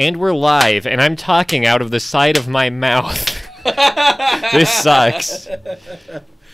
and we're live, and I'm talking out of the side of my mouth. this sucks.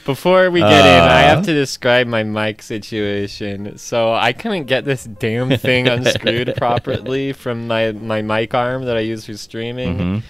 Before we get in, I have Uh. to describe my mic situation. So I couldn't get this damn thing unscrewed properly from my, my mic arm that I use for streaming. Mhm.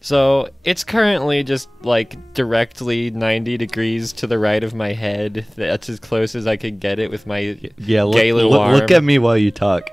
So it's currently just like directly 90 degrees to the right of my head. That's as close as I could get it with my Yeah, look, gay little look, arm. look at me while you talk.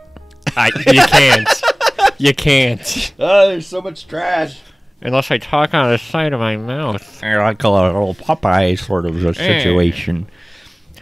I, you can't. you can't. Oh, there's so much trash. Unless I talk out of the side of my mouth. I call it a little Popeye sort of a situation.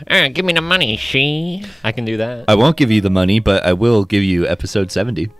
Eh, give me the money, she. I can do that. I won't give you the money, but I will give you episode 70. Woo!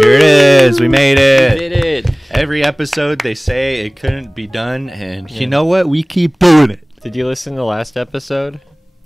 Here it is. We made it. We it. did it. Every episode they say it couldn't be done, and Yeah. you know what? We keep doing it. Did you listen to the last episode?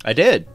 I did.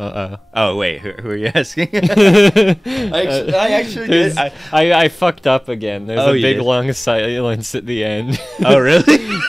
Uh Oh wait, who, who are you asking? oh. actu- I actually did. I, I, I fucked up again. There's Oh, a big long silence at the end. oh really?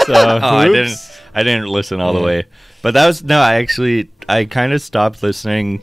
So, oh, I didn't. I didn't listen all the way. But that was no. I actually I kind of stopped listening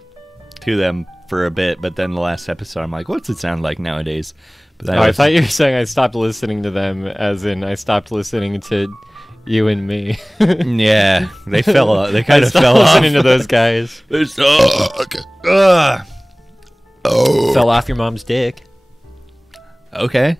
to them for a bit. But then the last episode, I'm like, what's it sound like nowadays? But Oh, I thought you were saying I stopped listening to them, as in I stopped listening to you and me. yeah, they fell. off. They kind I of fell listening off. to those guys. They suck. Ugh. Oh. Fell off your mom's dick. Okay.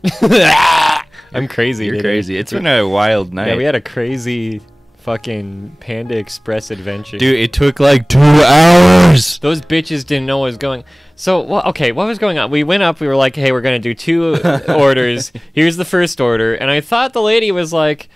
I'm crazy. You're crazy. It's been a wild night. Yeah, we had a crazy fucking Panda Express adventure. Dude, it took like two hours. Those bitches didn't know what was going. So, well, okay, what was going on? We went up. We were like, "Hey, we're gonna do two orders. Here's the first order." And I thought the lady was like,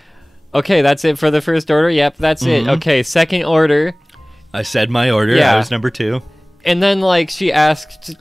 "Okay, that's it for the first order. Yep, that's it. Mhm. Okay, second order." I said my order. Yeah. I was number two. And then like she asked,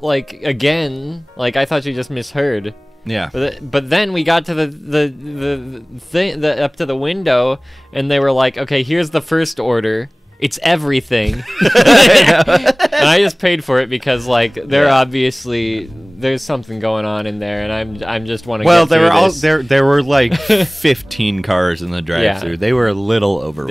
like again, like I thought she just misheard. Yeah. But, but then we got to the the the thing the, up to the window, and they were like, "Okay, here's the first order. It's everything." and I just paid for it because like they're Yeah. obviously there's something going on in there, and I'm I'm just want to. Well, get there were all this. there. There were like 15 cars in the drive-through. They were a little overwhelmed.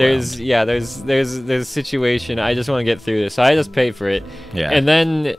There's yeah, there's there's there's a situation. I just want to get through this, so I just paid for it. Yeah. And then,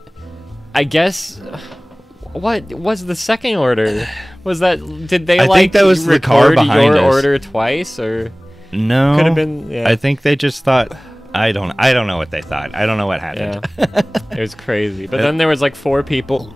I guess, what was the second order? Was that did they I like think that was the car record behind your us. order twice or no. could have been? Yeah. I think they just thought. I don't. I don't know what they thought. I don't know what happened. Yeah. it was crazy. But uh, then there was like four people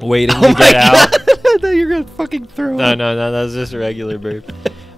waiting Oh to get out. I thought you were gonna fucking throw. No, no, no, that was just a regular burp.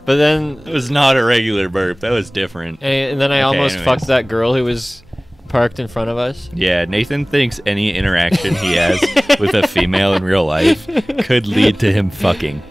But then It was not a regular burp. That was different. and, and then I Okay, almost anyways. fucked that girl who was parked in front of us. Yeah, Nathan thinks any interaction he has with a female in real life could lead to him fucking.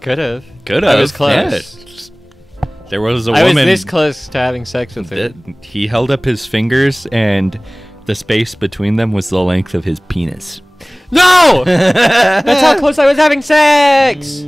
Could have. Could I have. was close. Yeah. There was a I was this close to having sex with her. he held up his fingers and the space between them was the length of his penis. No! That's how close I was having sex!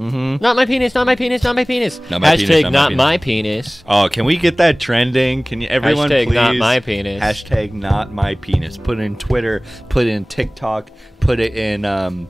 Mm-hmm. Not my penis, not my penis, not my penis. Not my Hashtag penis, not not, my my penis. Oh, can we get that trending? Can you everyone Hashtag please not my penis. Hashtag not my penis. Put it in Twitter, put it in TikTok, put it in um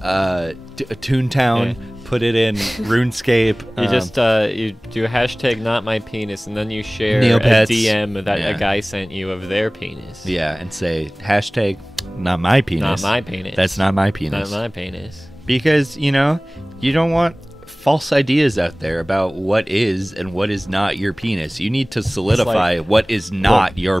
uh Toontown, put it in RuneScape. You um, just uh you do hashtag not my penis and then you share Neopets. a DM that Yeah. a guy sent you of their penis. yeah, and say hashtag not my penis. Not my penis. That's not my penis. Not my penis. because you know you don't want false ideas out there about what is and what is not your penis. You need to solidify what is not your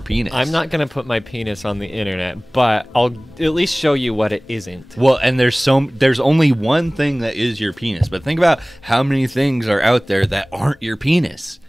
penis. I'm not gonna put my penis on the internet, but I'll at least show you what it isn't. Well, and there's so there's only one thing that is your penis, but think about how many things are out there that aren't your penis.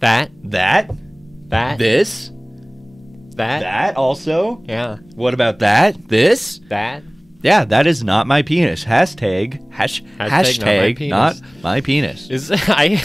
That, That, that, this, that, that also. yeah, What about that? This? that. Yeah, that is not my penis. Hashtag hash, Hashtag hashtag, not not, my my penis. Is I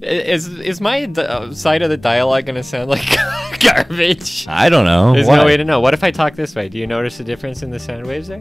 is is my d- uh, side of the dialogue gonna sound like garbage? I don't know. There's Why? no way to know. What if I talk this way? Do you notice a difference in the sound waves there?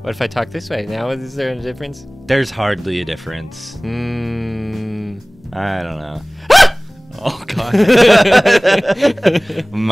What if I talk this way? Now is there a difference? There's hardly a difference. Hmm. I don't know. oh god.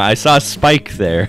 I saw Spike there.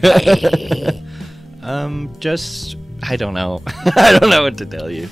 um, just I don't know. I don't know what to tell you.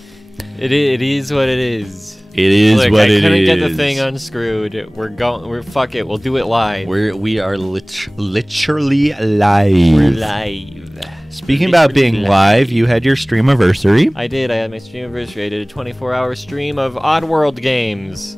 It, it is what it is. It is Look, what I it couldn't get the thing unscrewed. We're going. We're fuck it. We'll do it live. We're we are lit- literally live. We're live. Speaking about being live, you had your stream anniversary. I did. I had my stream anniversary. I did a 24-hour stream of Oddworld games.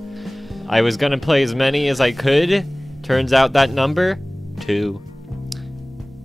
I was gonna play as many as I could. Turns out that number, two.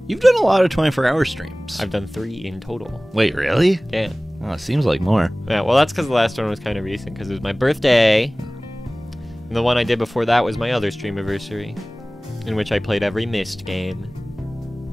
You've done a lot of 24-hour streams. I've done three in total. Wait, really? Yeah. Oh, it seems like more. Yeah. Well, that's because the last one was kind of recent because it was my birthday. And the one I did before that was my other stream anniversary, in which I played every Myst game,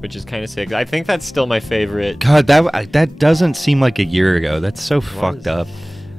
which is kind of sick. I think that's still my favorite. God, that that doesn't seem like a year ago. That's so fucked up.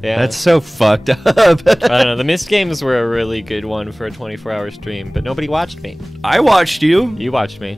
Yeah. That's so fucked up. I don't know. The Myst games were a really good one for a 24-hour stream, but nobody watched me. I watched you. You watched me.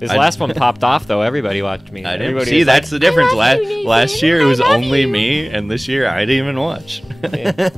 This I- last one popped off though. Everybody watched me. I didn't Everybody see. was That's the difference. love La- you, last year it was only you. me, and this year I didn't even watch Yeah.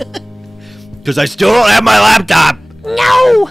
because I still don't have my laptop. No!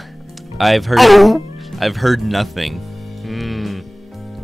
I've heard. Oh. I've heard nothing. Hmm.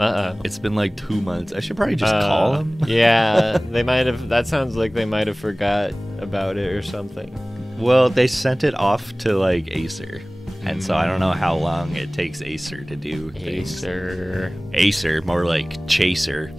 Uh oh. It's been like two months. I should probably just call them. yeah, they might have. That sounds like they might have forgot about it or something. Well, they sent it off to like Acer, and so I don't know how long it takes Acer to do things. Acer. Acer, more like Chaser.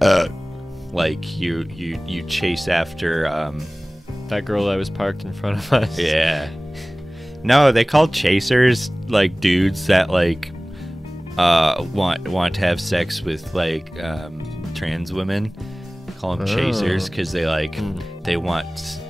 Uh, like you you you chase after um That girl that was parked in front of us. yeah. No, they call chasers like dudes that like uh want want to have sex with like um trans women. Call them chasers Oh. because they like Hmm. they want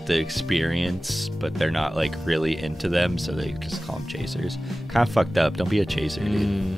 the experience, but they're not like really into them, so they just call them chasers. Kind of fucked up. Don't be a chaser, dude. Hmm.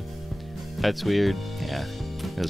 That's weird. Yeah,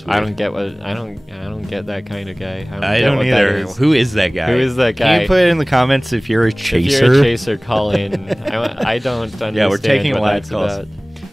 I don't get what I don't. I don't get that kind of guy. I don't, I don't either. is. Who is that guy? Who is that Can guy? you put it in the comments if you're a If chaser? you're a chaser, call in. I, I don't understand. Yeah, we're taking what live calls. about.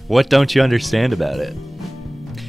What don't you understand about it?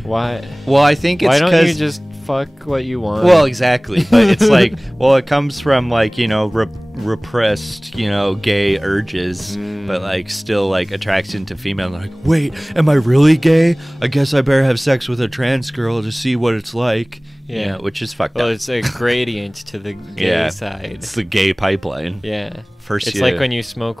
Why? Well, I think it's Why don't you just fuck what you want? Well, exactly. But it's like, well, it comes from like you know re- repressed, you know, gay urges, Mm. but like still like attraction to female. Like, wait, am I really gay? I guess I better have sex with a trans girl to see what it's like. Yeah. Which is fucked well, up. it's a gradient to the gay Yeah. side. It's the gay pipeline. Yeah. First, It's you, like when you smoke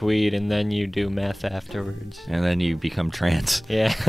weed and then you do meth afterwards. and then you become trans. Yeah.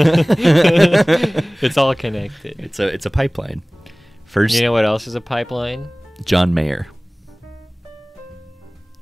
it's all connected. It's a it's a pipeline. First, You know what else is a pipeline? John Mayer.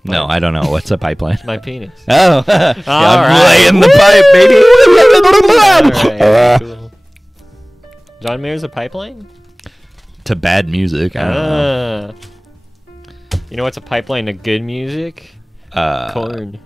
No, I don't know. What's a pipeline? My penis. Oh, yeah, I'm right. laying the pipe, baby. Alright, cool. John Mayer's a pipeline? to bad music. I don't know. Ah. You know what's a pipeline to good music? Uh, Korn.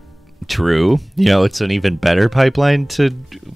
True. You know, it's an even better pipeline to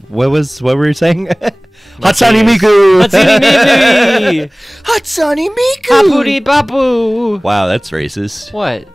what was what were you saying? Hatsune. Miku. Hatsune Miku! Hatsune Miku. Papuri Papu! Wow, that's racist. What?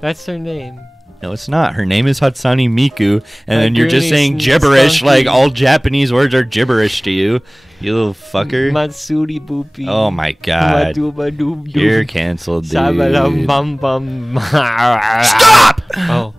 That's her name. No, it's not. Her name is Hatsune Miku, and then you're just saying gibberish like all Japanese words are gibberish to you. You little fucker. Matsuri Boopy. oh my god. Maduba doob doob. You're canceled, dude. Sabalam bum bum. Stop! Oh.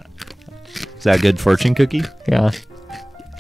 Is that a good fortune cookie? Yeah.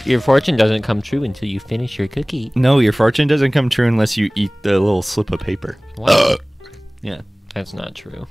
Your fortune doesn't come true until you finish your cookie. No, your fortune doesn't come true unless you eat the little slip of paper. What? Yeah. That's not true.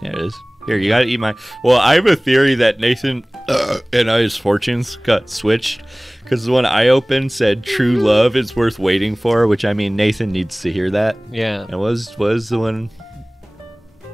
Yeah, it is. Here, you gotta eat my. Well, I have a theory that Nathan uh, and I's fortunes got switched because the one I opened said "True love is worth waiting for," which I mean Nathan needs to hear that. Yeah. And was was the one.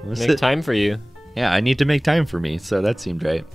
Was Make it? time for you. Yeah, I need to make time for me, so that seemed right.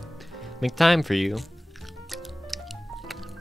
Make time for you.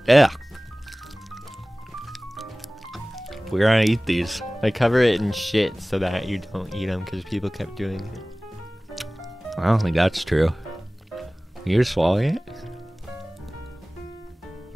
Yeah. We're gonna eat these. I cover it in shit so that you don't eat them because people kept doing it. I don't think that's true. You're swallowing it.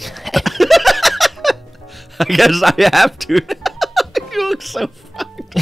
I guess I have to. you look so fucked.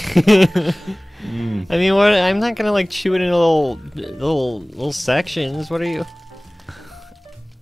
Hmm. I mean, what? I'm not gonna like chew it in little, little, little sections. What are you?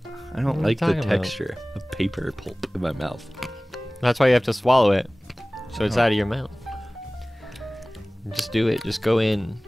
I don't What are you like the talking about? texture of paper pulp in my mouth. That's why you have to swallow it, so it's oh. out of your mouth. Just do it. Just go in.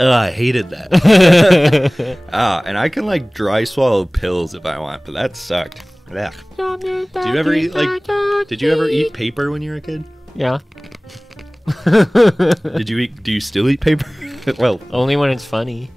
Ugh, I hated that. ah, and I can like dry swallow pills if I want, but that sucked. Ugh. Did you ever eat, like- Did you ever eat paper when you were a kid? Yeah. Did you eat? Do you still eat paper? well, Only when it's funny.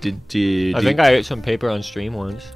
did did I think I ate some paper on stream once.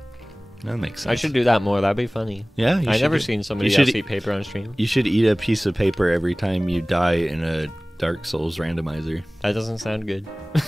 That makes sense. I should do that more. That'd be funny. Yeah, you I never do- seen somebody else eat paper on stream. You should eat a piece of paper every time you die in a Dark Souls randomizer. That doesn't sound good.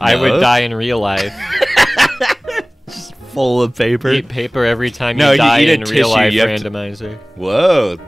I would No. die in real life. Just full of paper. Eat paper every time No, you you die eat a in real tissue, life you have to- randomizer. Whoa.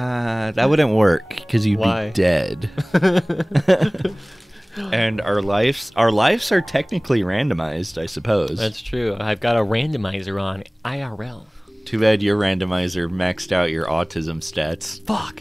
Ah, that wouldn't work because you'd Why? be dead. and our lives, our lives are technically randomized, I suppose. That's true. I've got a randomizer on IRL. Too bad your randomizer maxed out your autism stats. Fuck.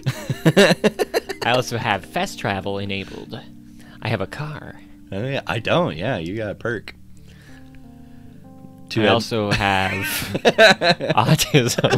I also have fast travel enabled. I have a car. Oh, yeah, I don't. Yeah, you got a perk. Too I bad- also have autism.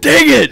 Dang it!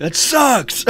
that sucks.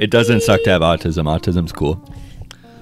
It doesn't suck to have autism. Autism's cool.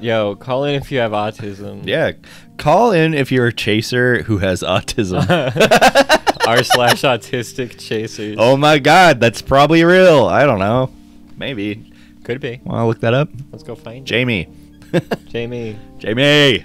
Yo, call in if you have autism. Yeah. Call in if you're a chaser who has autism. R slash autistic chasers. oh my god, that's probably real. I don't know. Maybe. Could be. Want to look that up? Let's go find it. Jamie. Jamie. Jamie.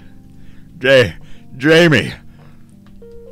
Jay. Jamie.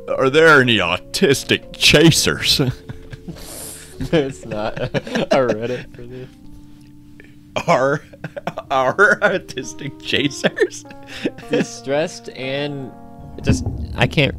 Are there any autistic chasers? There's not a Reddit for this. Are are autistic chasers? Distressed and just I can't.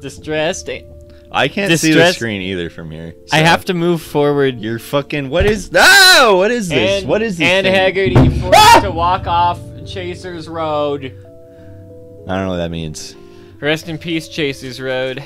Distressed. and- I can't see the screen either from here. I have to move forward. You're fucking. What is? Oh, what is this? And, what is this? And thing? Haggerty forced Ah! to walk off Chasers Road. I don't know what that means. Rest in peace, Chasers Road.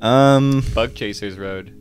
Um, Bug Chasers Road.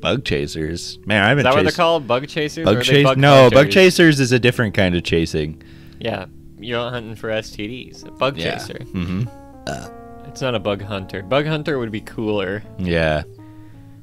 Bug chasers. Man, I haven't Is that what they're called? Bug Chasers? bug are they chase. bug No, bug chasers is a different kind of chasing. Yeah, you're not hunting for STDs. A bug Yeah. chaser. Mm-hmm. It's not a bug hunter. Bug hunter would be cooler. Yeah.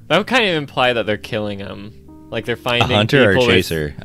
That would kind of imply that they're killing them. Like they're finding A hunter or a with- chaser?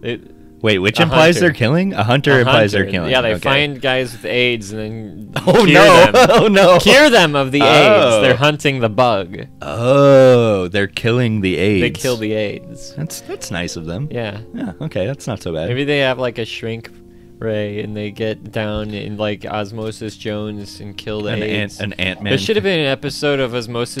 it- Wait, which A implies hunter. they're killing? A hunter a implies hunter. they're killing. Yeah, they Okay. find guys with AIDS and then Oh cure no! them. Oh no! cure them of the Oh. AIDS. They're oh. hunting the bug. Oh, they're killing the AIDS. They kill the AIDS. That's that's nice of them. Yeah. Yeah. Okay, that's not so bad. Maybe they have like a shrink ray and they get down in like Osmosis Jones and kill the an AIDS. ant, an Ant Man. there should have been an episode of Osmosis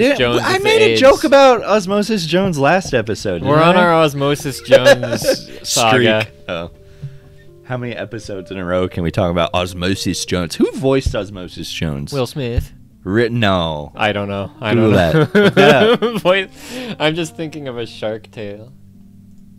Did, Jones. I with made AIDS. a joke about Osmosis Jones last episode. We're didn't on I? our Osmosis Jones saga. Streak. Oh. How many episodes in a row can we talk about Osmosis Jones? Who voiced Osmosis Jones? Will Smith. Written no. I don't know. I Google don't know. that. Look that Voice- I'm just thinking of a Shark Tale.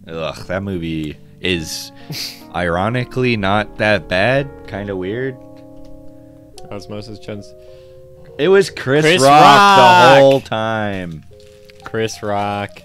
Ugh, that movie is ironically not that bad. Kind of weird. Osmosis Jones. It was Chris, Chris Rock, Rock. the whole time. Chris Rock.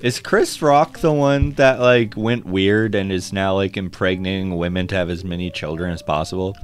Is Chris Rock the one that like went weird and is now like impregnating women to have as many children as possible?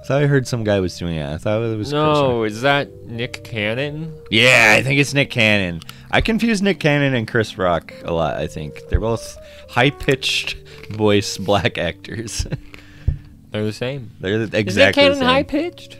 I thought I heard some guy was doing it. I thought it was Chris Rock. No, is that Nick Cannon? Yeah, I think it's Nick Cannon. I confuse Nick Cannon and Chris Rock a lot. I think they're both high-pitched voice black actors. They're the same. they're the- Is Nick exactly Cannon the same. high pitched?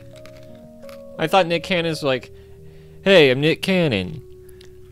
I thought Nick Cannon's like, hey, I'm Nick Cannon.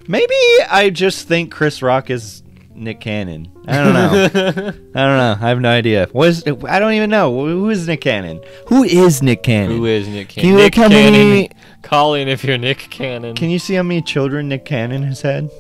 Maybe I just think Chris Rock is Nick Cannon. I don't know. I don't know. I have no idea. What is? I don't even know. Who is Nick Cannon? Who is Nick Cannon? Who is Nick Cannon? Can Cannon? you Nick look how Cannon. many- Call in if you're Nick Cannon. Can you see how many children Nick Cannon has had?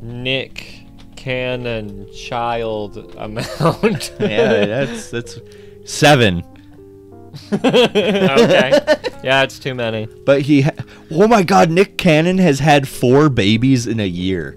Nick Cannon child amount. Yeah, that's that's seven. okay. Yeah, it's too many. But he, ha- oh my God, Nick Cannon has had four babies in a year.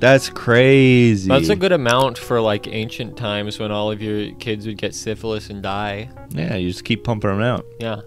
That's crazy. That's a good amount for like ancient times when all of your kids would get syphilis and die. Yeah, you just keep pumping them out. Yeah.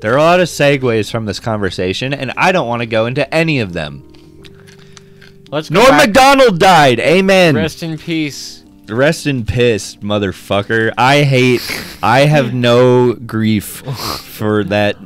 There are a lot of segues from this conversation, and I don't want to go into any of them. Let's Norm back. Macdonald died. Amen. Rest in peace. Rest in piss, motherfucker. I hate. I have no grief for that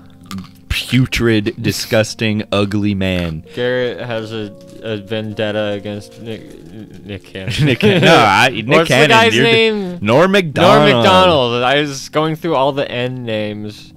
putrid, disgusting, ugly man. Garrett has a, a vendetta against Nick Nick Cannon. Nick, no, I, Nick What's Cannon. the guy's name? Norm Macdonald. Norm Macdonald. I was going through all the N names.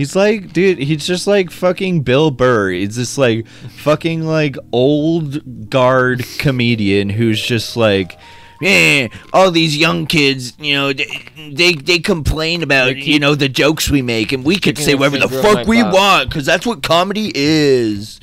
He's like, dude, he's just like fucking Bill Burr. He's this like fucking like old guard comedian who's just like, yeah, all these young kids, you know, they they, they complain about you know the jokes we make, and we can say whatever the fuck we want because that's what comedy is.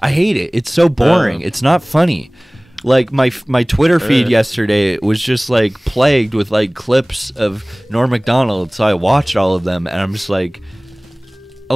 I hate it. It's so boring. Oh. It's not funny. Like my my Twitter feed Ugh. yesterday was just like plagued with like clips of Norm Macdonald. So I watched all of them, and I'm just like,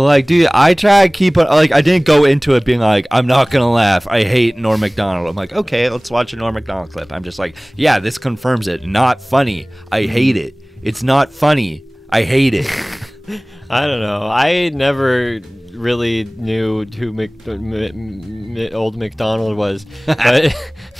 like, dude, I try to keep it. Like, I didn't go into it being like, I'm not gonna laugh. I hate Norm Macdonald. I'm like, okay, let's watch a Norm Macdonald clip. I'm just like, yeah, this confirms it. Not funny. I mm-hmm. hate it. It's not funny. I hate it. I don't know. I never really knew who Mc, M- M- old McDonald was, but,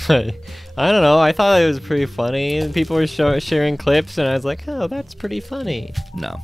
but I don't know. I thought it was pretty funny. and People were sharing clips, and I was like, "Oh, that's pretty funny." no.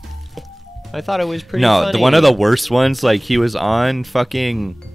I thought it was pretty. no, funny. the, one of the worst ones, like he was on fucking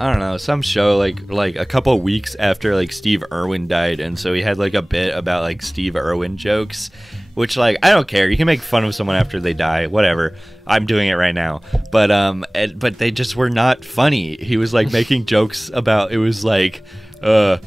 I don't know, some show like like a couple weeks after like Steve Irwin died and so he had like a bit about like Steve Irwin jokes, which like I don't care. You can make fun of someone after they die, whatever. I'm doing it right now. But um and, but they just were not funny. He was like making jokes about it was like uh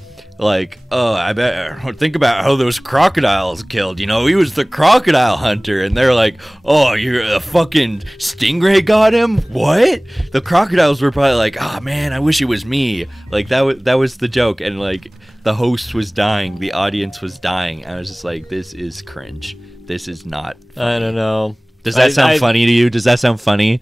like, oh, I bet. Think about how those crocodiles killed. You know, he was the crocodile hunter, and they're like, oh, you're a fucking stingray got him. What? The crocodiles were probably like, oh man, I wish it was me. Like that was that was the joke, and like the host was dying, the audience was dying. I was just like, this is cringe. This is not. I don't know. Does that I- sound I- funny to you? Does that sound funny?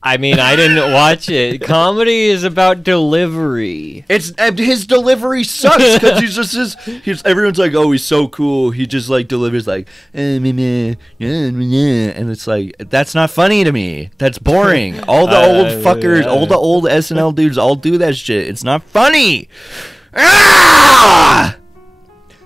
I mean, I didn't watch it. Comedy is about delivery. It's and his delivery sucks because he's just his. He's everyone's like, oh, he's so cool. He just like delivers like, eh, meh, meh, yeah, meh, meh," and it's like that's not funny to me. That's boring. All the I- old fuckers, yeah. all the old SNL dudes, all do that shit. It's not funny. Ah!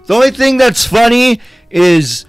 The only thing that's funny is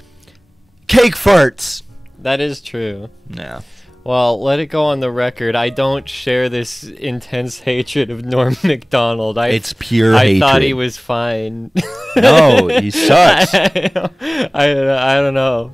cake farts. That is true. No. Well, let it go on the record. I don't share this intense hatred of Norm Macdonald. I It's pure I hatred. thought he was fine. No, he sucks. I, don't- I, I don't know.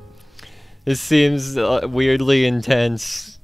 This seems uh, weirdly intense.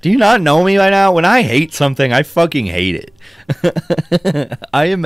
Do you not know me by now? When I hate something, I fucking hate it. I am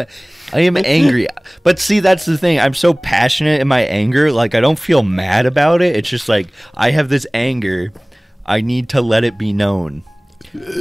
I am angry. But see, that's the thing. I'm so passionate in my anger, like I don't feel mad about it. It's just like I have this anger. I need to let it be known.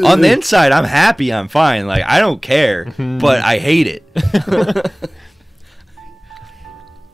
On the inside, I'm happy, I'm fine. Like I don't care, mm-hmm. but I hate it.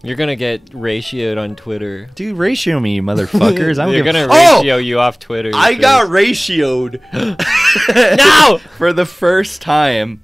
You're gonna get ratioed on Twitter. Dude, ratio me, motherfuckers. I'm They're gonna oh! ratio you off Twitter. I for- got ratioed. No! For the first time.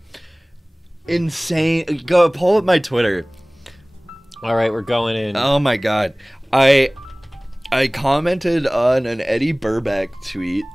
Insane. Go pull up my Twitter. All right, we're going in. Oh my god. I I commented on an Eddy Burback tweet.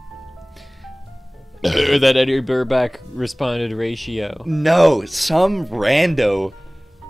that Eddy Burback responded ratio. No, some rando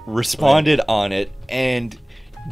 responded on it and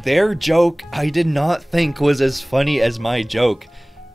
their joke I did not think was as funny as my joke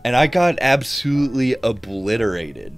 and I got absolutely obliterated.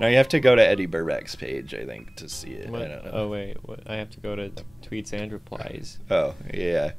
Now you have to go to Eddy Burback's page, I think, to see it. What? I don't know. Oh wait, what? I have to go to tweets and replies. Oh, yeah.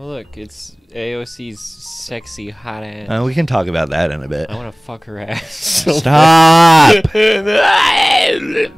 Oh look, it's AOC's sexy hot ass. Uh, we can talk about that in a bit. I want to fuck her ass. Stop.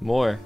More.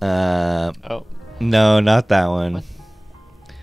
uh, Oh, no, not that one.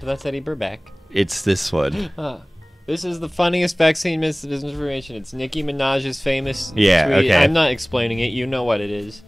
so that's Eddy Burback. It's this one. Ah, this is the funniest vaccine misinformation. It's Nicki Minaj's famous Yeah, tweet. okay. I'm not explaining it. You know what it is.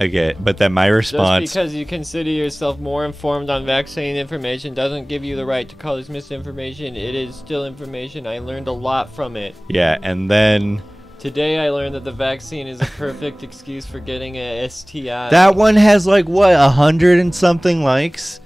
Okay, but then my response. Just because you consider yourself more informed on vaccine information doesn't give you the right to call this misinformation. It is still information. I learned a lot from it. Yeah, and then Today I learned that the vaccine is a perfect excuse for getting a STI. that one has like what a hundred and something likes,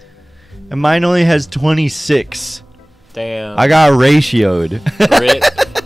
and mine only has twenty six. Damn. I got ratioed, Brit.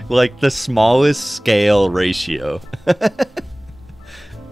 like the smallest scale ratio.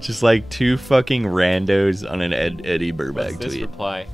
Just like two fucking randos on an Ed- Eddy What's Burback this tweet. reply?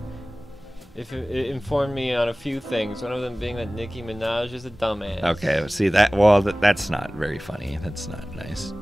If it, it informed me on a few things, one of them being that Nicki Minaj is a dumbass. Okay, see that? Well, th- that's not very funny. That's not nice.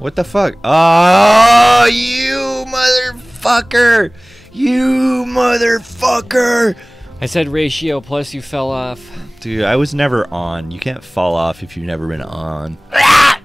What the fuck? Oh, you motherfucker! You motherfucker! I said ratio plus you fell off. Dude, I was never on. You can't fall off if you've never been on.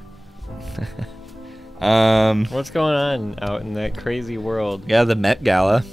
um, What's going on out in that crazy world? yeah, the Met Gala.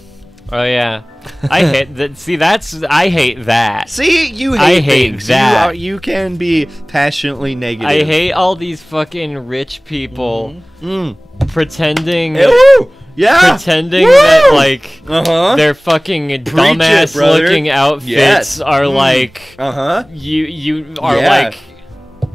Oh yeah, I hate that. See, that's I hate that. See, you hate, I hate things. that. You, are, you can be passionately negative. I hate all these fucking rich people Mm. pretending Hey, woo! Yeah. pretending Woo! that like Uh huh. their fucking it, dumbass brother. looking outfits Yes. are Mm. like Uh huh. you you are Yeah. like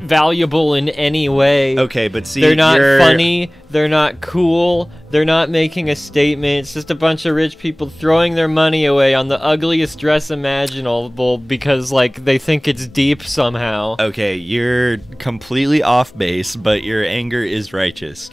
valuable in any way. Okay, but see, They're not you're- funny. They're not cool. They're not making a statement. It's just a bunch of rich people throwing their money away on the ugliest dress imaginable because, like, they think it's deep somehow. Okay, you're completely off base, but your anger is righteous.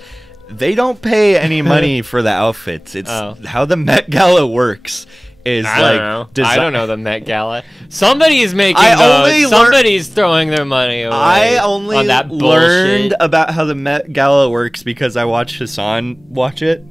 They don't pay any money for the outfits. It's Oh. how the Met Gala works. Is I like don't know. I don't know the Met Gala. Somebody's making I those. Somebody's throwing their money away. I only on that learned bullshit. about how the Met Gala works because I watched Hasan watch it.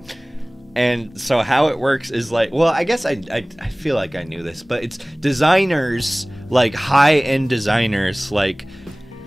And so how it works is like, well, I guess I, I, I feel like I knew this, but it's designers, like high-end designers, like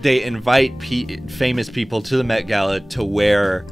they invite pe- famous people to the Met Gala to wear,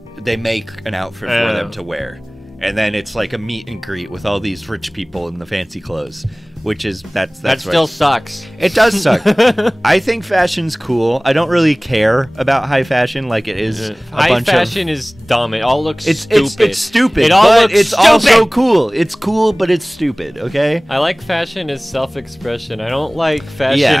they make an outfit for Oh. them to wear. And then it's like a meet and greet with all these rich people in the fancy clothes, which is that's That that's what- still sucks. it does suck. I think fashion's cool. I don't really care about high fashion like it is a High fashion is dumb. It all looks of it's stupid. it's it's stupid, It all but looks it's stupid. also cool. It's cool, but it's stupid, okay? I like fashion as self-expression. I don't like fashion Yeah,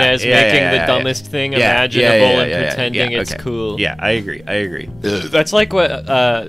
as yeah, making yeah, the yeah, dumbest thing Yeah, yeah, imaginable yeah, and yeah, yeah, pretending yeah, it's okay. cool. Yeah, I agree. I agree. That's like what uh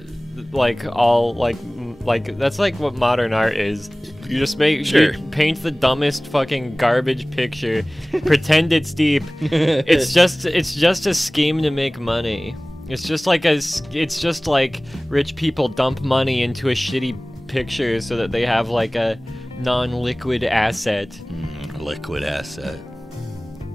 like all like like that's like what modern art is. You just make Sure. you paint the dumbest fucking garbage picture, pretend it's deep. It's just it's just a scheme to make money. It's just like a it's just like rich people dump money into a shitty picture so that they have like a non-liquid asset. Mm, liquid asset.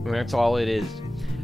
And that's all it is.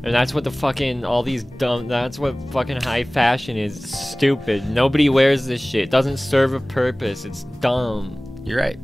And that's what the fucking all these dumb that's what fucking high fashion is. Stupid. Nobody wears this shit. It doesn't serve a purpose. It's dumb. You're right.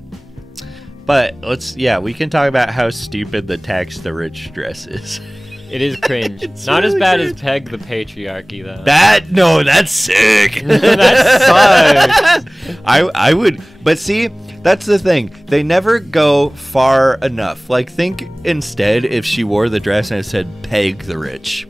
But let's yeah, we can talk about how stupid the tax the rich dress is. It is cringe. It's Not as bad cringe. as Peg the Patriarchy though. That no, that's sick. That sucks. I I would, but see, that's the thing. They never go far enough. Like, think instead if she wore the dress and it said "Peg the Rich,"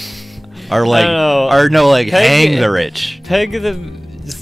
or like, or no, like Peg- "Hang the Rich." Peg the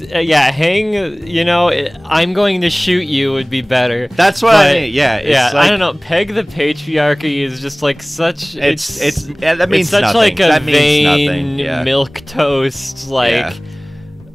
uh, yeah, hang, you know, I'm going to shoot you would be better. That's what I mean. Yeah, it's yeah, I don't know. Peg the patriarchy is just like such. It's It's it's, that means it's such nothing. like a that vain nothing. Yeah. milk toast. Like Yeah.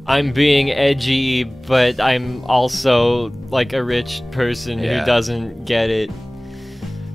I'm being edgy, but I'm also like a rich person Yeah. who doesn't get it.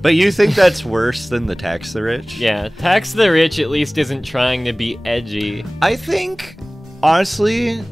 But you think that's worse than the tax the rich? Yeah, tax the rich at least isn't trying to be edgy. I think, honestly,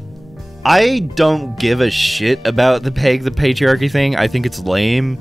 I don't give a shit about the peg the patriarchy thing. I think it's lame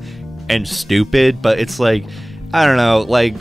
and stupid, but it's like, I don't know, like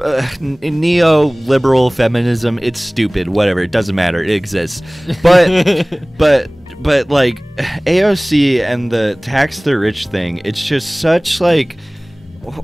uh, neoliberal feminism. It's stupid. Whatever. It doesn't matter. It exists. But, but, but like AOC and the tax the rich thing. It's just such like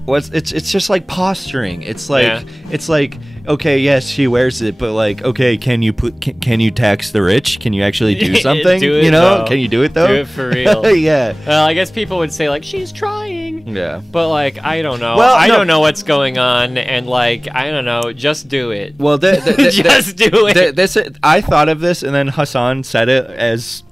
what's it's it's just like posturing. It's like Yeah. it's like okay, yes, she wears it, but like okay, can you put can, can you tax the rich? Can you actually do something? Do it, you know, though. can you do it though? Do it for real. yeah, Well, I guess people would say like she's trying. yeah. But like I don't know. Well, I no. don't know what's going on and like I don't know, just do it. Well, the, the, the, Just do it. this I thought of this, and then Hasan said it as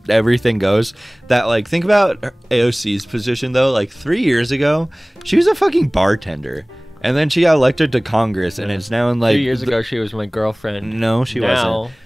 everything goes. That like think about AOC's position though. Like three years ago, she was a fucking bartender, and then she got elected to Congress, and it's now in like Two years the- ago she was my girlfriend. No, she now, wasn't.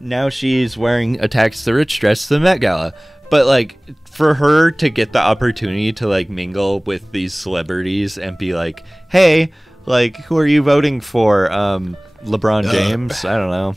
now she's wearing a tax the rich dress to the Met Gala. But like for her to get the opportunity to like mingle with these celebrities and be like, "Hey, like who are you voting for? Um LeBron James? I don't know."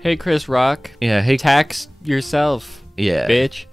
Hey Chris Rock, Yeah, hey tax yourself, yeah. bitch.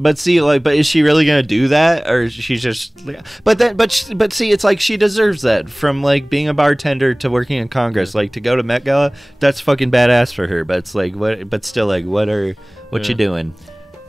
But see like but is she really going to do that or is she just But then but sh- but see it's like she deserves that from like being a bartender to working in Congress like to go to Met Gala, that's fucking badass for her, but it's like what but still like what are what you doing?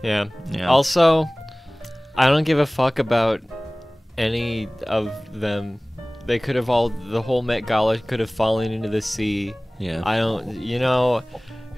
Yeah. Yeah. Also, I don't give a fuck about any of them. They could have all the whole Met Gala could have fallen into the sea. Yeah. I don't, you know,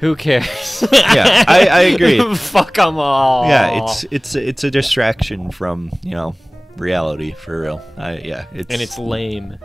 who cares? Yeah, I- I agree. Fuck them all. yeah, it's it's it's a distraction from you know reality for real. I yeah, it's and it's lame.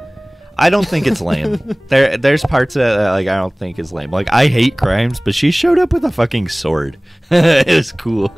I don't think it's lame. there there's parts that uh, like I don't think is lame. Like I hate crimes, but she showed up with a fucking sword. it was cool.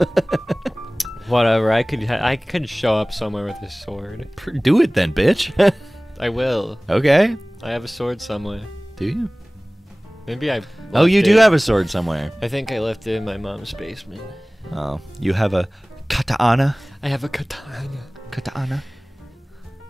Whatever. I could I could show up somewhere with a sword. Do it then, bitch. I will. okay. I have a sword somewhere. Do you? Maybe I. Oh, you do it- have a sword somewhere. I think I left it in my mom's basement. Oh, you have a katana. I have a katana. Katana.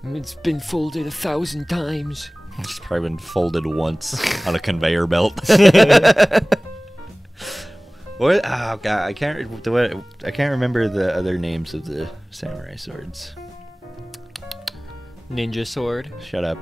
It's been folded a thousand times. It's probably been folded once on a conveyor belt. what? Oh god, I can't. re- the what- I can't remember the other names of the samurai swords. Ninja sword. Shut up.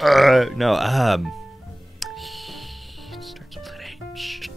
Uh, no. Um. It starts with an H.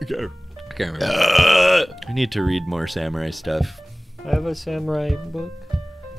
I can't I can't remember. I need to read more samurai stuff. I have a samurai book.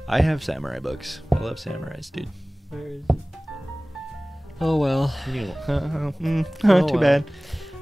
I have samurai books. I love samurais, dude. Where is it? Oh well. You, uh, mm, Oh, too well. bad.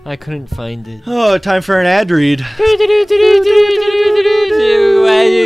I couldn't find it. Oh, time for an ad read. you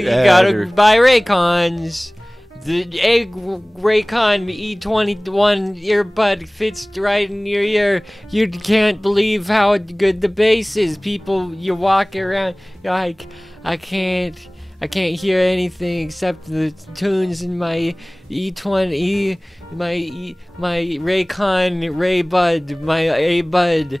gotta buy Raycons. The egg Raycon E21 earbud fits right in your ear. You can't believe how good the bass is. People, you walk around, you're like, I can't, I can't hear anything except the tunes in my E20, my E, my Raycon Raybud, my A Bud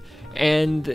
and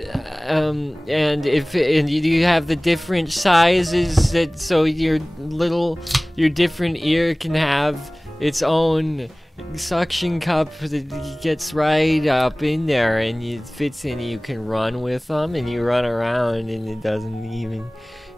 um and if and you have the different sizes that so your little your different ear can have its own suction cup that gets right up in there and it fits in you can run with them and you run around and it doesn't even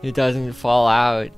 it doesn't fall out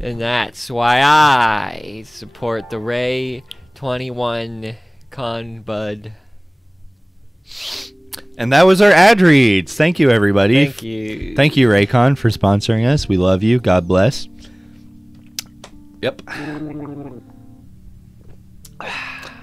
and that's why I support the Ray 21 Con Bud. And that was our ad reads. Thank you, everybody. Thank you. Thank you, Raycon, for sponsoring us. We love you. God bless. Yep.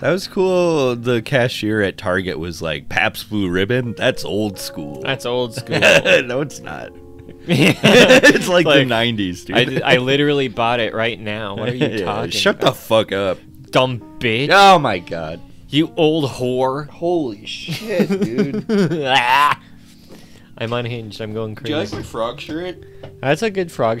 That was cool. The cashier at Target was like, Pabst Blue Ribbon? That's old school. That's old school. no, it's not. it's like, Like, the 90s, dude. I literally bought it right now. What are you Yeah, talking Shut the fuck up. dumb bitch? Oh my god. You old whore. Holy shit, dude. Ah. I'm unhinged. I'm going crazy. Do you like my frog shirt? That's a good frog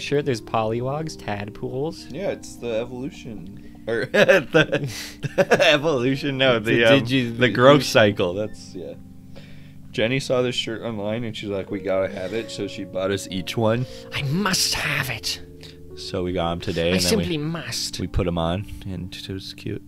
shirt. There's pollywogs, tadpoles. Yeah, it's the evolution. Or the, the evolution, no, the The um, digi- the growth cycle. That's yeah. Jenny saw this shirt online and she's like, "We gotta have it," so she bought us each one. I must have it. So we got them today, I and simply we, must. we put them on, and it was cute.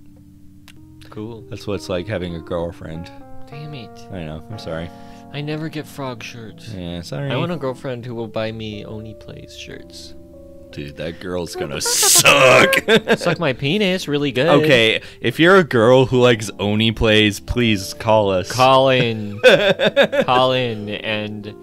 Cool. That's what it's like having a girlfriend. Damn it. I know. I'm sorry. I never get frog shirts. Yeah, sorry. I want a girlfriend who will buy me Oni Plays shirts. Dude, that girl's gonna suck. Suck my penis, really good. Okay, if you're a girl who likes Oni plays, please call us. Call in. call in and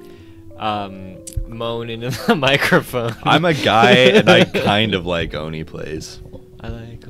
um, moan into the microphone. I'm a guy and I kind of like Oni plays. I like.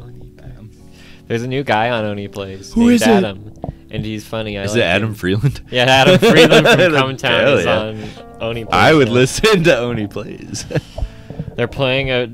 There's a new guy on Oni Plays. Who named is it? Adam, and he's funny. I Is like it Adam him. Freeland? Yeah, Adam Freeland from Hell Cometown is yeah. on Oni Plays. I would now. listen to Oni plays. They're playing a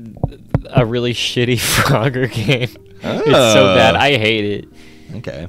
a really shitty Frogger game. Oh. It's Oh. so bad. I hate it. okay.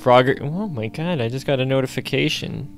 Frogger. Oh my god! I just got a notification.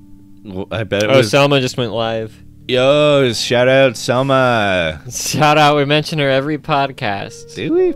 Well, I bet it Oh, was. Selma just went live. Yo, shout out Selma. Shout out! We mention her every podcast. Do we?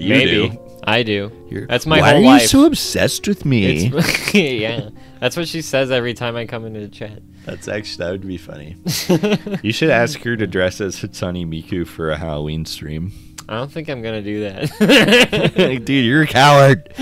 You Maybe do. I do. You're- That's my Why whole are life. you so obsessed with me? Yeah, that's what she says every time I come into the chat. That's actually that would be funny. You should ask her to dress as Hatsune Miku for a Halloween stream. I don't think I'm gonna do that. Dude, you're a coward.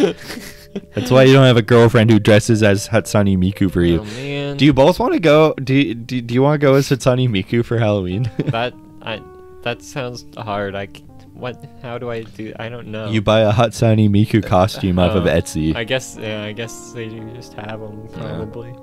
That's why you don't have a girlfriend who dresses as Hatsune Miku for you. Oh man. Do you both want to go? Do you, do, do you want to go as Hatsune Miku for Halloween? that I that sounds hard. I what? How do I do? I don't know. you buy a Hatsune Miku costume off of Oh, Etsy. I guess yeah. I guess they just have them probably.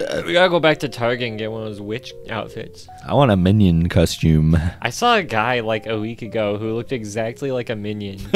Uh, we gotta go back to Target and get one of those witch outfits. I want a minion costume. I saw a guy like a week ago who looked exactly like a minion.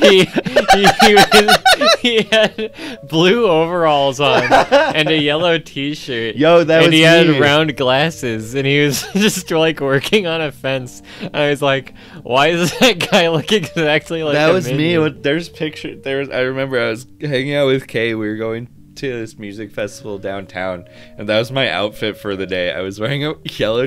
he, he, he, was- he had blue overalls on and a yellow T-shirt. Yo, that and was he had round glasses, and he was just like working on a fence. And I was like, "Why does that guy look exactly like that was me. minion? What- There's picture. There's. I remember I was hanging out with Kay. We were going to this music festival downtown, and that was my outfit for the day. I was wearing a yellow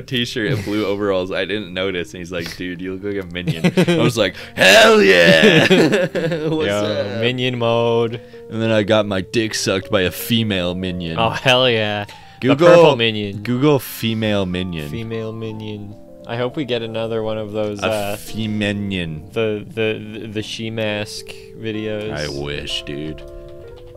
T-shirt and blue overalls. I didn't notice, and he's like, "Dude, you look like a minion." I was like, "Hell yeah!" What's Yo, up? minion mode. And then I got my dick sucked by a female minion. Oh hell yeah! Google the purple minion. Google female minion. Female minion. I hope we get another one of those. a Uh, feminion. the the the she mask videos. I wish, dude.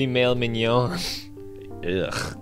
Female mignon. Ugh.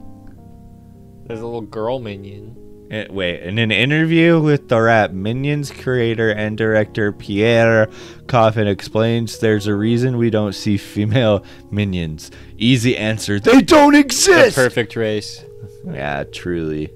There's a little girl minion. Eh, Wait, in an interview with the rap, Minions creator and director Pierre Coffin explains there's a reason we don't see female minions. Easy answer, they don't The exist! perfect race. yeah, truly.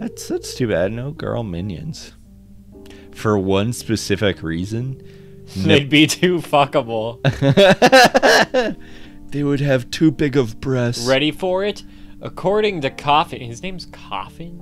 That's that's too bad. No girl minions. For one specific reason. They'd be too fuckable. they would have too big of breasts. Ready for it? According to Coffin, his name's Coffin?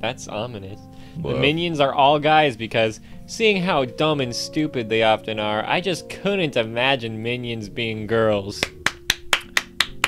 That's ominous. Whoa. The minions are all guys because, seeing how dumb and stupid they often are, I just couldn't imagine minions being girls.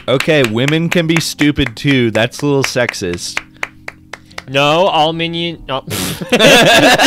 Okay, women can be stupid too. That's a little sexist. No, all minion. No.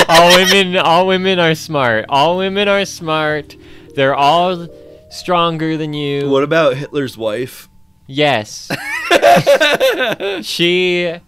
all women. All women are smart. All women are smart. They're all stronger than you. What about Hitler's wife? Yes. she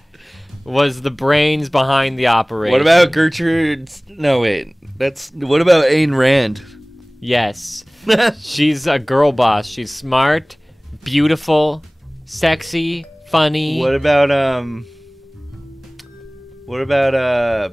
was the brains behind the operation. What about Gertrude? No, wait. That's what about Ayn Rand? Yes. She's a girl boss. She's smart, beautiful, sexy, funny. what about um? What about uh,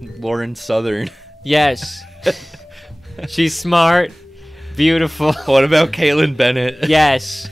Lauren Southern? Yes. She's smart, beautiful. What about Kaitlin Bennett? Yes.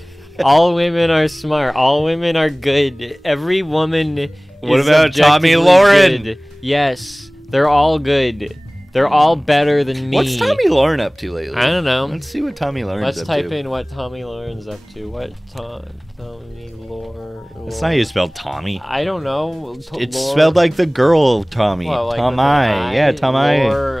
All women are smart. All women are good. Every woman What about Tomi Lahren? good. Yes. They're all good. They're all better than me. What's Tomi Lahren up to lately? I don't know. Let's see what Tomi Lahren's Let's up type in what Tomi Lahren's up to. What Tom, Tomi Lahren? It's not how you spell Tommy. I don't know. T- It's Laur- spelled like the girl Tommy. well, like Tom with an I. Yeah, Tommy. I.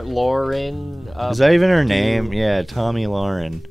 Lauren. Uh, Is that even her do- name? Yeah, Tomi Lahren.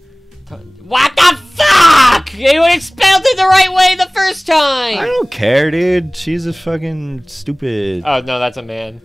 What the fuck? You would have spelled it the right way the first time. I don't care, dude. She's a fucking stupid. Oh no, that's a man.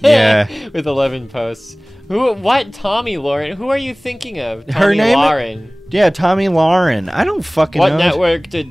Yeah. With 11 posts. Who? What? Tomi Lahren? Who are you thinking of? Tommy Her name- Lauren. yeah, Tomi Lahren. I don't fucking What know. What network did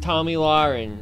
Tomi Lahren?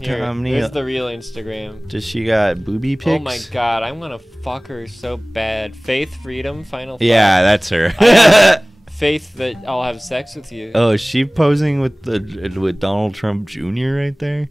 Here, Tommy- here's the real Instagram. Does she got booby pics? Oh my god, I'm gonna fuck her so bad. Faith, freedom, final. Yeah, that's her. Faith that I'll have sex with you. oh, is she posing with the with Donald Trump Jr. right there,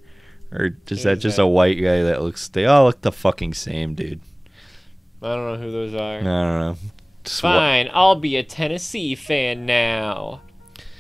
or is that just a white guy that looks? They all look the fucking same, dude. I don't know who those are. I don't know. Just Fine, I'll be a Tennessee fan now.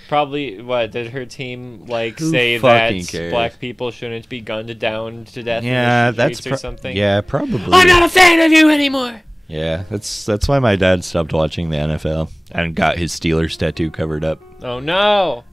Probably what did her team like Who say fucking that cares? black people shouldn't be gunned down to death? Yeah, in the that's streets or pro- something. Yeah, probably. I'm not a fan of you anymore. Yeah, that's that's why my dad stopped watching the NFL and got his Steelers tattoo covered up. Oh no.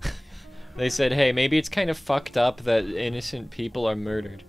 they said, hey, maybe it's kind of fucked up that innocent people are murdered.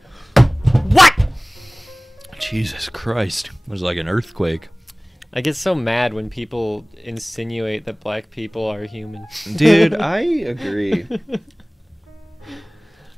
What? Jesus Christ! It was like an earthquake. I get so mad when people insinuate that black people are human. Dude, I agree.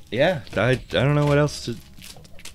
Yeah, I, I don't know what else to.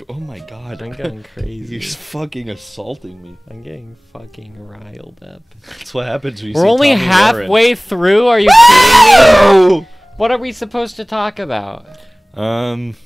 Oh my god. I'm going crazy. You're just fucking assaulting me. I'm getting fucking riled up. That's what happens when you We're only Tommy halfway through. Are you kidding me? What are we supposed to talk about? Um,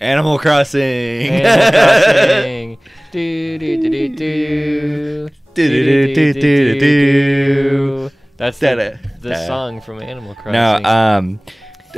Animal Crossing. Animal Crossing. Do, do, do, do, do. Do, do, do, do, do, do. That's the, the song from Animal Crossing. No, um,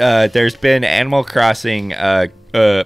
uh, there's been Animal Crossing uh, uh,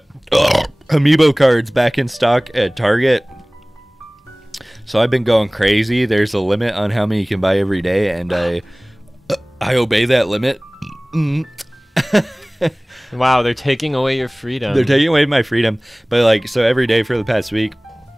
amiibo cards back in stock at Target. So I've been going crazy. There's a limit on how many you can buy every day, and I I obey that limit. Mm. wow, they're taking away your freedom. They're taking away my freedom. But like, so every day for the past week,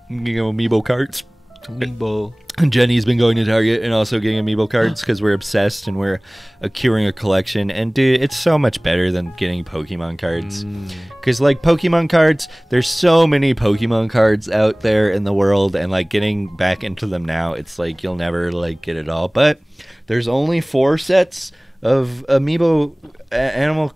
I'm getting amiibo cards. Amiibo. And Jenny's been going to Target and also getting amiibo cards because we're obsessed and we're accruing a collection. And dude, it's so much better than getting Pokemon cards. Mm. Because like Pokemon cards, there's so many Pokemon cards out there in the world, and like getting back into them now, it's like you'll never like get it all. But there's only four sets of amiibo Animal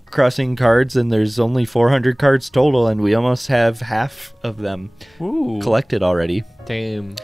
Crossing cards, and there's only 400 cards total, and we almost have half of them Ooh. collected already. Damn.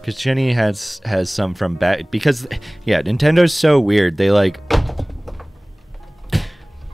Because Jenny has has some from back because yeah, Nintendo's so weird. They like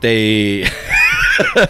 they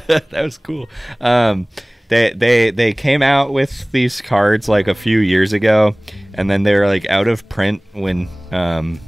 that was cool. Um, they they they came out with these cards like a few years ago, and then they were like out of print when um,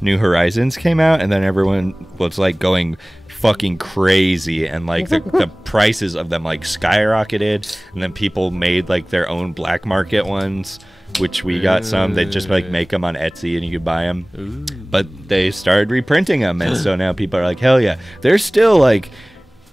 New Horizons came out, and then everyone was like going fucking crazy and like the, the prices of them like skyrocketed and then people made like their own black market ones which we got some. They just like make them on etsy and you could buy them Ooh. but they started reprinting them and so now people are like hell yeah. There's still like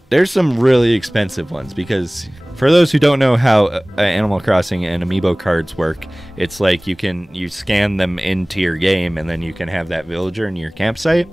there's some really expensive ones because for those who don't know how uh, animal crossing and amiibo cards work it's like you can you scan them into your game and then you can have that villager in your campsite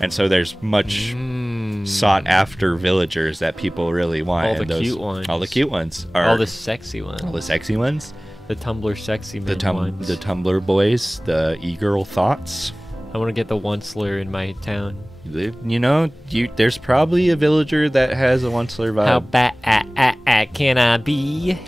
and so there's much Mm. sought after villagers that people really want All the cute ones. all the cute ones are All the sexy ones. all the sexy ones The Tumblr sexy the tum- ones. the tumblr boys the e-girl thoughts I want to get the Once-ler in my town. You know you there's probably a villager that has a once-ler vibe How bad ah, ah, ah, can I be?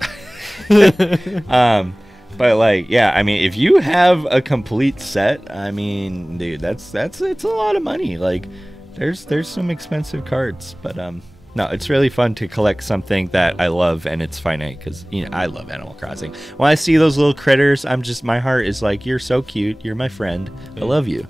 um but like yeah i mean if you have a complete set i mean dude that's that's it's a lot of money. Like there's there's some expensive cards but um no it's really fun to collect something that i love and it's finite because you know i love animal crossing. When i see those little critters i'm just my heart is like you're so cute. You're my friend. I love you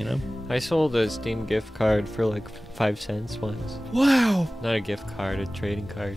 you know I sold a Steam gift card for like five cents once. wow Not a gift card, a trading card.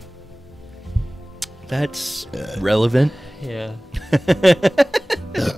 that's uh, relevant Yeah.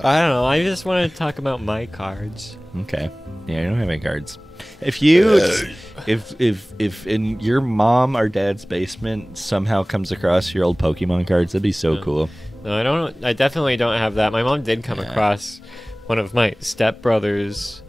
I don't know. I just want to talk about my cards. Okay. Yeah, I don't have any cards. If you, uh. if if if in your mom or dad's basement somehow comes across your old Pokemon cards, that'd be so Yeah. cool. No, I don't. I definitely don't have that. My mom did come Yeah. across one of my stepbrother's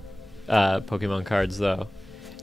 uh, Pokemon cards, though.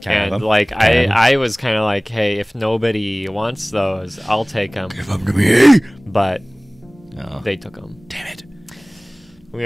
Can and like Can I I, have them? I was kind of like, hey, if nobody wants those, I'll take them. Give them to me. But Oh, they took them. damn it!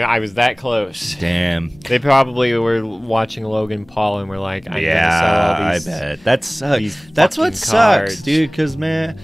I was that close. Damn. They probably were watching Logan Paul and were like, I'm yeah, gonna sell all I bet that sucks. That's what fucking sucks, dude. Cause man,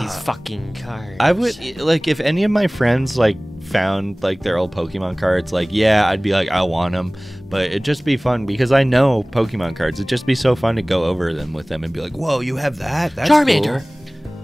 these fucking cards. I would like if any of my friends like found like their old Pokemon cards. Like, yeah, I'd be like, I want them, but it'd just be fun because I know Pokemon cards. It'd just be so fun to go over them with them and be like, whoa, you have that? That's Charmander. cool."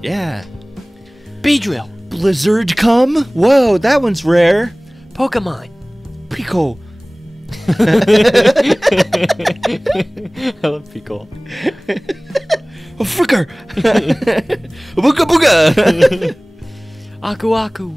Yeah. Beedrill. Blizzard come? Whoa, that one's rare. Pokemon. Pico. I love Pico. A fricker. booga booga. Aku Aku.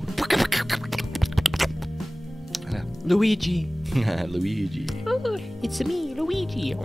Luigi. Luigi. Oh, it's me, Luigi.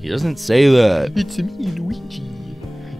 He doesn't say that. It's me, Luigi.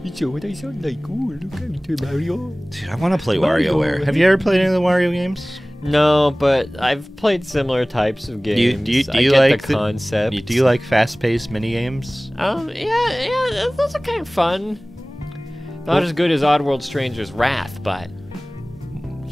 It's what I sound like. Oh, look at Mario. Dude, I want to play Mario. WarioWare. Have you ever played any of the Wario games? No, but I've played similar types of Do games. you, do you, do I you get like the concept? do you like fast-paced mini games? Um, yeah, yeah, those are kind of fun. Not as good as Oddworld Stranger's Wrath, but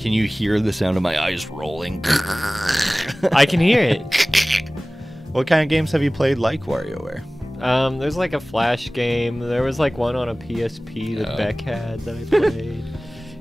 Can you hear the sound of my eyes rolling? I can hear it. what kind of games have you played like WarioWare? Um, there's like a Flash game. There was like one on a PSP that Oh. Beck had that I played.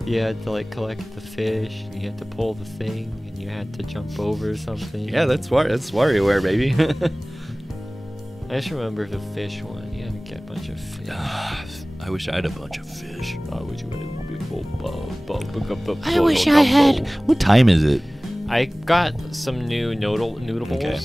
you had to like collect the fish, and you had to pull the thing, and you had to jump over something. Yeah, that's War that's WarioWare, baby. I just remember the fish one. You had to get a bunch of fish. I wish I had a bunch of fish. I wish I had. I wish I had. What time is it? I got some new noodle noodle Okay.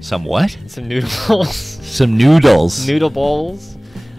Some what? Some noodles. Some noodles. noodle bowls.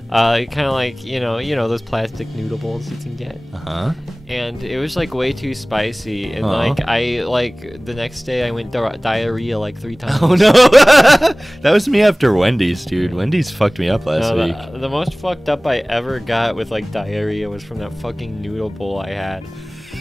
Uh, kind of like you know, you know those plastic noodle bowls you can get, Uh huh. And it was like way too spicy, and Aw. like I like the next day I went di- diarrhea like three times. Oh no, that was me after Wendy's, dude. Wendy's fucked me up last No, week. the, the most fucked up I ever got with like diarrhea was from that fucking noodle bowl I had.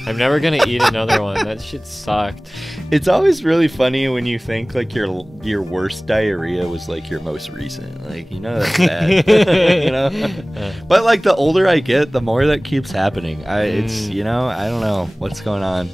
I'm never gonna eat another one. That shit sucked. It's always really funny when you think like your your worst diarrhea was like your most recent. Like you know that's bad. you know. Uh, But like the older I get, the more that keeps happening. I it's Mm. you know I don't know what's going on.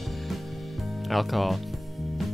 alcohol.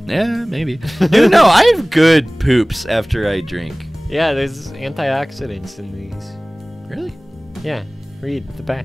Yeah, maybe. Dude, no, I have good poops after I drink. Yeah, there's antioxidants in these. Really? Yeah, read the back.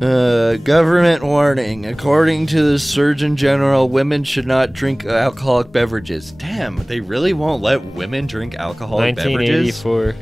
Uh, government warning. According to the Surgeon General, women should not drink alcoholic beverages. Damn, they really won't let women drink alcoholic beverages? 1984.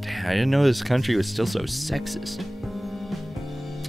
Damn, I didn't know this country was still so sexist.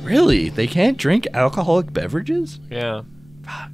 Really? They can't drink alcoholic beverages? Yeah, Fuck.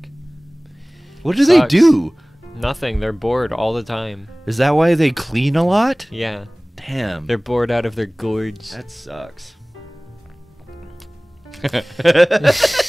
What do Sucks. they do? nothing. They're bored all the time. Is that why they clean a lot? Yeah, Damn. they're bored out of their gourds. That sucks.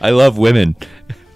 I love women.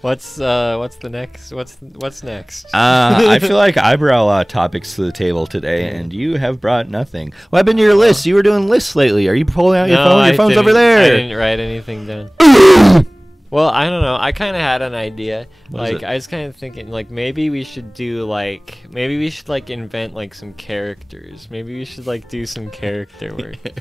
What's uh what's the next what's what's next? Uh, I feel like I brought a lot of topics to the table today, and you have brought nothing. What happened to your list? You were doing lists lately. Are you pulling out your No, phone? I Your phone's over didn't- I there. didn't write anything down. well, I don't know. I kind of had an idea. What like? I was kind of thinking like maybe we should do like maybe we should like invent like some characters. Maybe we should like do some character work.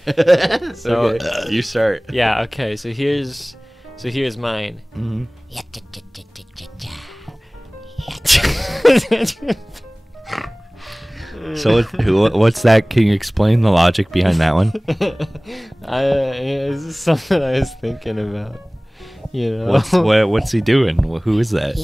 So- Okay, you start. yeah, okay. So here's so here's mine. Mhm. So who, what's that? Can you explain the logic behind that one? I uh, is something I was thinking about. You know. What's what, what's he doing? Who is that?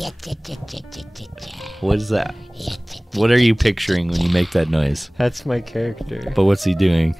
What is that? What are you picturing when you make that noise? That's my character. But what's he doing?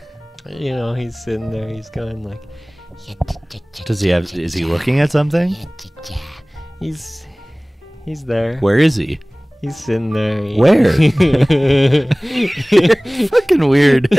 You know, he's sitting there. He's going like, Does he have? Is he looking at something? he's he's there. Where is he? He's sitting there. Where? Fucking weird.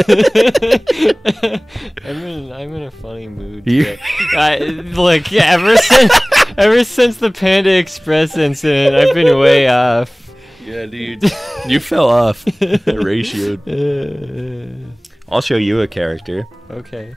I'm in I'm in a funny mood. You- I, look, yeah, ever since ever since the Panda Express incident, I've been way off. yeah, dude. You fell off. Ratioed. Uh, I'll show you a character. okay.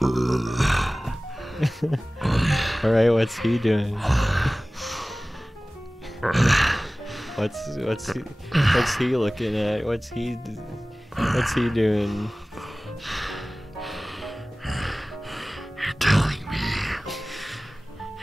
All right, what's he doing? What's what's he, what's he looking at? What's he what's he doing? You're telling me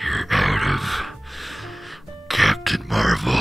you're out of Captain Marvel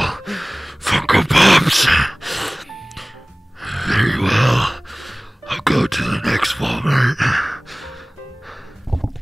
Funko Pops. Very well. I'll go to the next Walmart.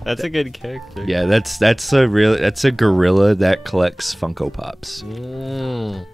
That's a good character. Yeah, that's that's a real that's a gorilla that collects Funko Pops. Mm.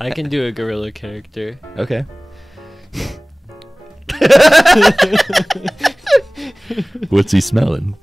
I can do a gorilla character. Okay. What's he smelling?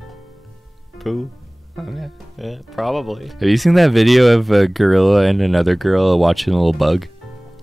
Poo. Okay. Yeah, probably. Have you seen that video of a gorilla and another gorilla watching a little bug?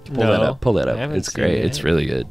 Pull that up. Pull that up. It's great. it. It's really good.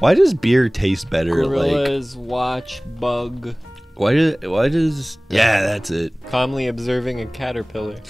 Why does beer taste better? Like, Gorillas watch bug why does why does? Yeah, that's it. calmly observing a caterpillar.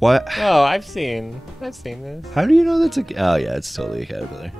Why? Oh, I've seen. I've seen this. How do you know that's a? Oh yeah, it's totally a caterpillar.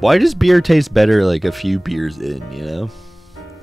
Why does beer taste better like a few beers in? You know,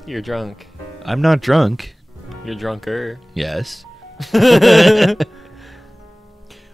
You're drunk. I'm not drunk. You're drunker. Yes.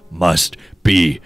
must be.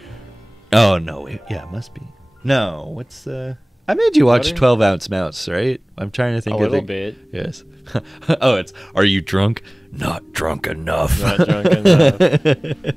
Oh no! Wait, yeah, must be. No, what's uh? I made you watch Water? Twelve Ounce Mouse, right? I'm trying to A think of little the- bit. Yes. oh, it's. Are you drunk? Not drunk enough. Not drunk enough.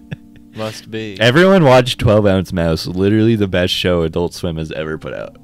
Must be. Everyone watch Twelve Ounce Mouse. Literally the best show Adult Swim has ever put out.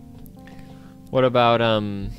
What about um,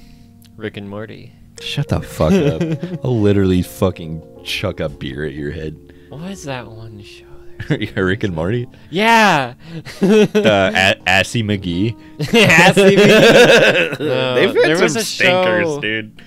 Rick and Morty? Shut the fuck up. I'll literally fucking chuck a beer at your head. What is that one show? There? Rick and Morty? Yeah. Uh, a- Assy McGee. Assy McGee. No, They've had there some was a stinkers, show- dude.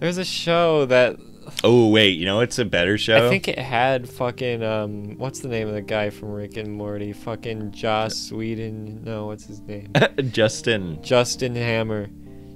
There's a show that Oh wait, you know it's a better show. I think it had fucking um what's the name of the guy from Rick and Morty? Fucking Joss Whedon. No, what's his name? Justin, Justin Hammer.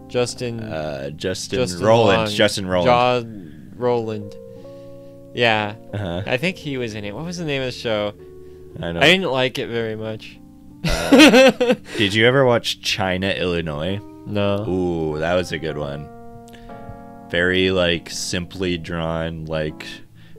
Justin uh, Justin, Justin Roland, Long. Justin Roland. Jaw Roland. Yeah. uh-huh. I think he was in it. What was the name of the show? I know. I didn't like it very much. Did you ever watch China, Illinois? no. Ooh, that was a good one. Very like simply drawn, like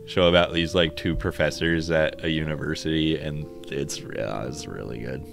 show about these like two professors at a university, and it's yeah, it's really good,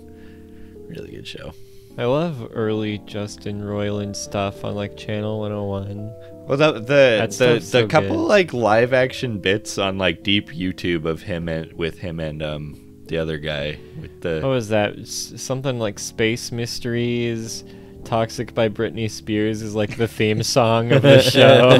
really good show. I love early Justin Roiland stuff on like Channel 101. Well, the the the, the so couple good. like live action bits on like deep YouTube of him and with him and um the other guy with the What was that? S- something like Space Mysteries. Toxic by Britney Spears is like the theme song of the show.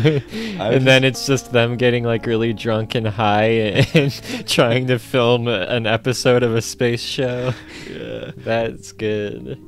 and then it's just them getting like really drunk and high and trying to film an episode of a space show. yeah. That's good.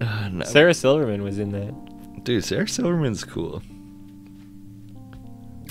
Uh, no. Sarah Silverman was in that. dude, Sarah Silverman's cool.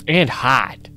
And hot.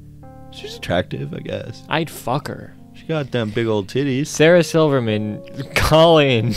She's attractive, I guess. I'd fuck her. She got them big old titties. Sarah Silverman, call in.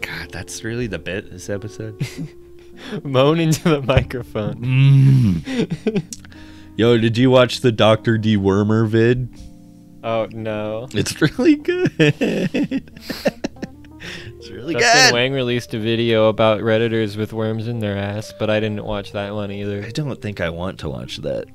God, that's really the bit this episode. Moan into the microphone. Mm. Yo, did you watch the Doctor D Wormer vid? Oh no. It's really good. it's really Justin good. Whang released a video about redditors with worms in their ass, but I didn't watch that one either. I don't think I want to watch that.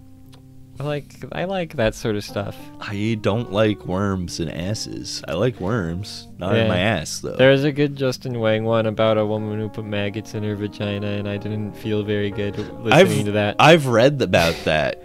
I like I like that sort of stuff. I don't like worms and asses. I like worms, not in my ass though. There was a good Justin Whang one about a woman who put maggots in her vagina, and I didn't feel very good listening I've to that. I've read about that.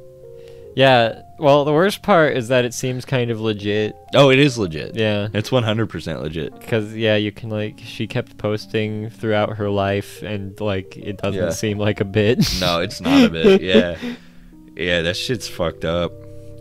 yeah. Well, the worst part is that it seems kind of legit. Oh, it is legit. Yeah. It's 100% legit. Because yeah, you can like she kept posting throughout her life, and like it doesn't Yeah. seem like a bit. No, it's not a bit. Yeah. Yeah, that shit's fucked up.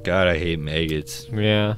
God, I hate maggots. yeah.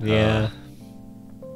Yeah. Uh,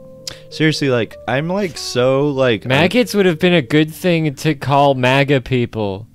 seriously, like I'm like so like I'm- Maggots would have been a good thing to call MAGA people.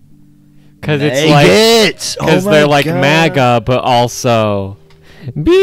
Because it's like. Maggots! Oh Because they're like God. MAGA, but also. Beep!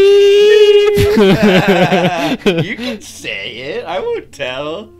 you can say it. I won't tell.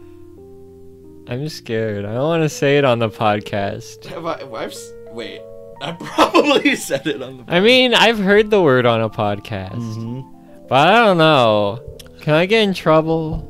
I'm scared. I don't want to say it on the podcast. I? Wait. I probably said it on the. I mean, I've heard the word on a podcast, Mm-hmm. but I don't know. Can I get in trouble?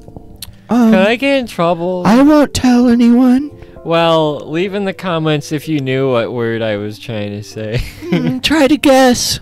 Um, Can I get in trouble? I won't tell anyone. Well, leave in the comments if you knew what word I was trying to say. Mm, try to guess.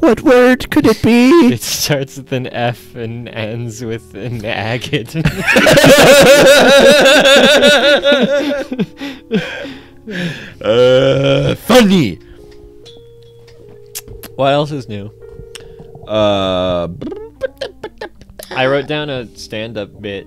What word could it be? it starts with an F and ends with an agate. Uh, funny. what else is new? Uh, I wrote down a stand-up bit.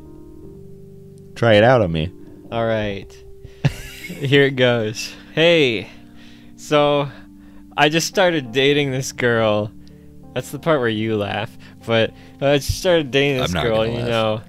try it out on me. All right. Here it goes. Hey. So, I just started dating this girl. That's the part where you laugh. But I just started dating this girl, you laugh. know.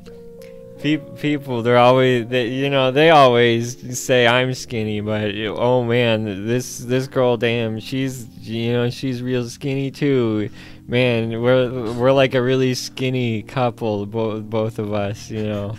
Pe- people, they're always, they, you know, they always say I'm skinny, but oh man, this this girl, damn, she's, you know, she's real skinny too. Man, we're we're like a really skinny couple, both both of us, you know?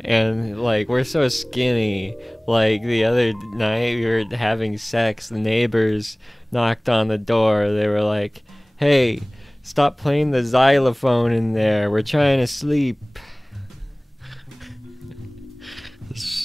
And like we're so skinny. Like the other night we were having sex the neighbors knocked on the door. They were like hey stop playing the xylophone in there. We're trying to sleep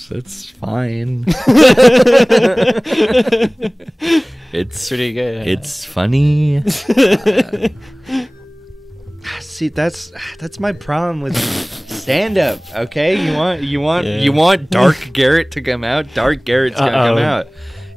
That's, that's fine. it's pretty good? It's funny. Ah, see, that's that's my problem with stand up. Okay, you want you want Yeah. you want Dark Garrett to come out. Dark Garrett's gonna come Uh-oh. out.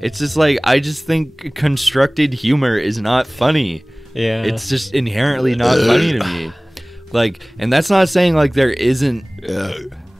It's just like I just think constructed humor is not funny. yeah It's just inherently not funny to me. Like, and that's not saying like there isn't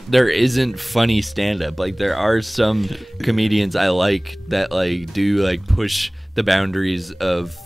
there isn't funny stand up. Like there are some comedians I like that like do like push the boundaries of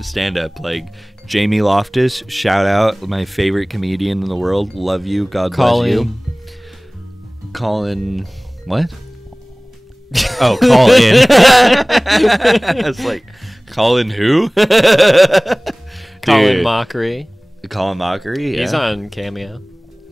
stand up. Like Jamie Loftus, shout out, my favorite comedian in the world. Love you. God bless you. Colin. Colin what? Oh, call in. It's like Colin who? Colin Mochrie. Colin Mochrie. Yeah. He's on Cameo.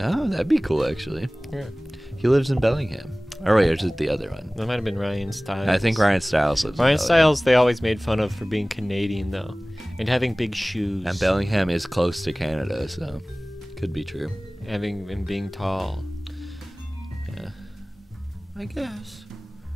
Oh, that'd be cool actually. Yeah. He lives in Bellingham. Or wait, is it the other one? That might have been Ryan Stiles. I think Ryan Stiles lives. Ryan Bellingham. Stiles, they always made fun of for being Canadian though, and having big shoes, And Bellingham is close to Canada, so could be true. having and being tall, Yeah. I guess.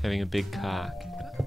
having a big cock.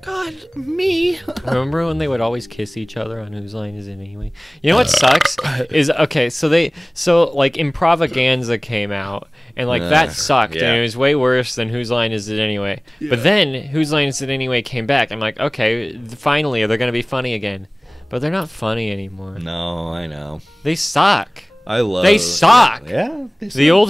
God, me. Remember when they would always kiss each other on Whose Line Is It Anyway? You know what uh, sucks is okay. So they so like Improv-A-Ganza came out and like that sucked yeah. and it was way worse than Whose Line Is It Anyway. But then Whose Line Is It Anyway came back. I'm like, okay, th- finally they're gonna be funny again. But they're not funny anymore. no, I know. They suck. I love. They suck. Yeah. They The old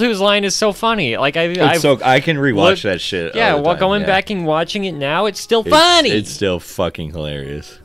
Whose Line is so funny. Like I, I It's so I can rewatch look- that shit. yeah, all while going yeah. back and watching it now, it's still It's- funny. It's still fucking hilarious.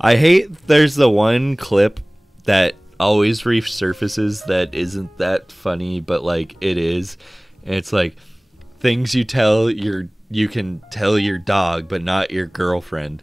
I hate there's the one clip that always resurfaces that isn't that funny, but like it is. And it's like things you tell your you can tell your dog, but not your girlfriend.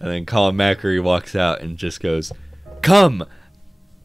And then Colin Mochrie walks out and just goes, "Come."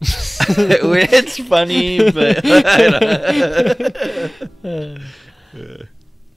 it's funny, but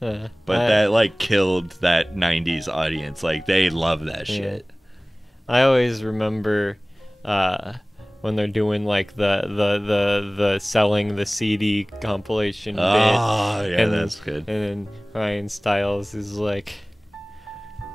Uh, but I- that like killed that '90s audience. Like they love that Yeah. shit. I always remember uh, when they're doing like the the the the selling the CD compilation bit. Oh, yeah, and, that's good. And then Ryan Stiles is like,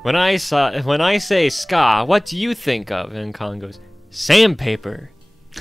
when I saw when I say ska, what do you think of? And Colin goes, sandpaper?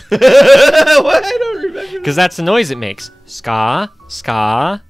I don't remember. because that's the noise it makes. Ska, ska.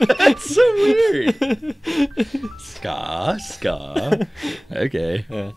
That's so weird. ska, ska. Okay. Yeah.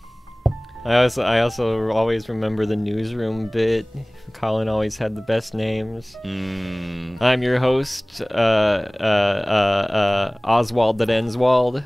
I also I also always remember the newsroom bit. Colin always had the best names. Mm, I'm your host, uh, uh, uh, uh, Oswald that Enswald.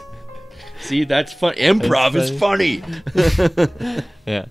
see, that's fun. Improv That's is funny. Yeah.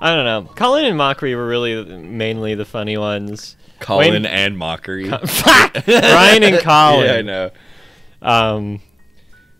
I don't know. Colin and Mockery were really mainly the funny ones. Colin Wayne- and mockery. Fuck! Ryan and Colin. yeah, I know. Um,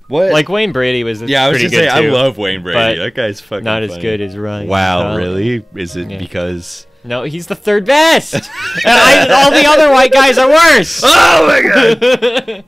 What? like Wayne Brady was yeah, I was just saying, I love Wayne Brady. That guy's fucking Not as good as Ryan. Wow, Colin. really? Is it Yeah. because? No, he's the third best. and I, all the other white guys are worse. Oh my god!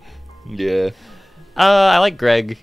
yeah. Uh, I like Greg.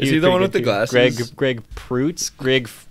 Is He he the one with the good, too. glasses? Greg Greg Proots. Greg F-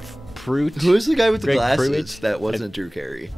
F- Prout. Who's the guy with the Greg glasses Pruitt? that wasn't Drew Carey?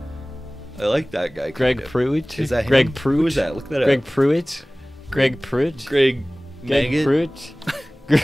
I like that guy. Greg kind of. Pruitt. Is that him? Greg Pruitt? Who is that? Look that Greg up. Pruitt. Greg Pruitt. Greg Greg Maggot? Pruitt.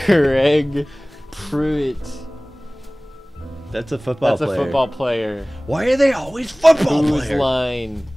Greg Pruitt. That's a football That's a player. football player. Why are they always football Whose players? line?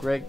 Greg.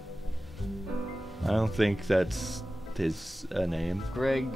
I don't think that's his uh, name. Greg.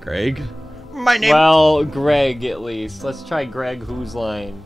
Greg. My name. Well, Greg at least. Let's try Greg Whose line.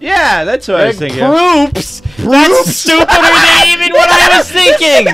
yeah, that's what I was Greg thinking. Proops. That's stupider than even what I was thinking.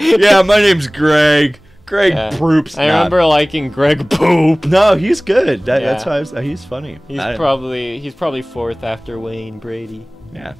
yeah, my name's Greg. Greg Yeah. Proops. I Nah. remember liking Greg Poop. No, he's good. That, That's why I was, he's funny. He's I- probably he's probably fourth after Wayne Brady. yeah.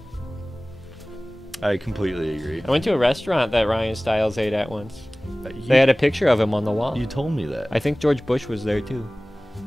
I completely agree. I went to a restaurant that Ryan Stiles ate at once. Uh, You, They had a picture of him on the wall. you told me that I think George Bush was there too.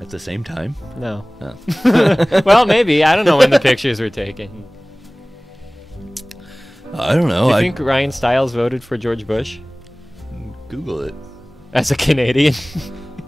at the same time. No. Oh. well, maybe. I don't know when the pictures were taken. I don't know. Do you I think Ryan Stiles voted for George Bush Google it. as a Canadian?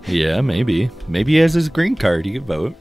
Yeah, maybe. Maybe he has his green card. He could vote.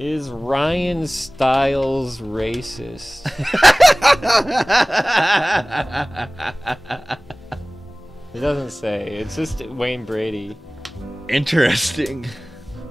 Is Ryan Stiles racist? It doesn't say. It's just Wayne Brady. Interesting.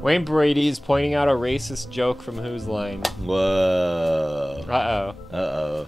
Wayne Brady is pointing out a racist joke from Whose Line. Whoa. Uh oh. Uh oh.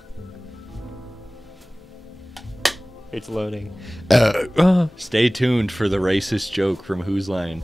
It's loading. Stay tuned for the racist joke from Whose Line.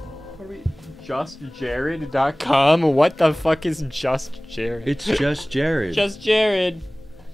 JustJared.com? What the fuck is Just Jared? It's just Jared. Just Jared.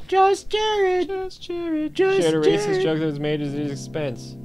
Just Jared. Just Jared. Just Shared a racist joke that was made at his expense.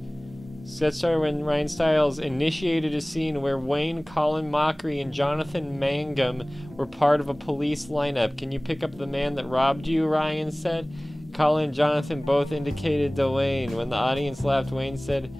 So that started when Ryan Stiles initiated a scene where Wayne, Colin Mochrie, and Jonathan Mangum were part of a police lineup. Can you pick up the man that robbed you? Ryan said. Colin and Jonathan both indicated to Wayne. When the audience laughed, Wayne said,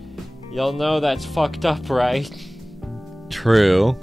Y'all know that's fucked up, right? True.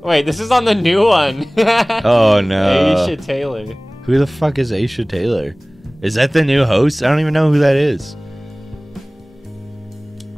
Wait, this is on the new one. Oh no. Aisha Taylor. Who the fuck is Aisha Taylor? Is that the new host? I don't even know who that is.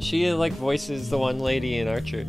She uh, like voices the one lady in Archer.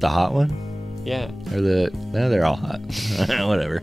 The hot one? Yeah, Or the no, they're all hot. Whatever.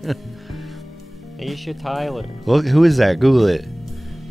Aisha Tyler. well, who is that? Google it.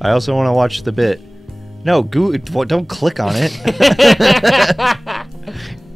I also want to watch the bit. No, Google. Don't click on it.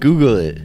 Google it.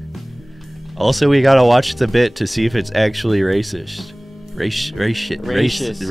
Also, we gotta watch the bit to see if it's actually racist. Race, racist, Racist. racist,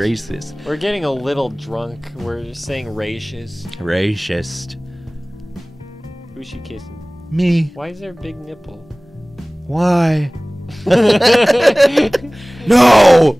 racist, We're getting a little drunk. We're saying racist. racist. Who's she kissing? Me? Why is there a big nipple? Why? no!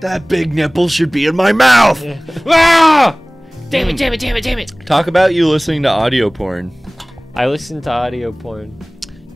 That big nipple should be in my mouth. ah! Damn it! Damn it! Damn it! Damn it! Talk about you listening to audio porn. I listen to audio porn.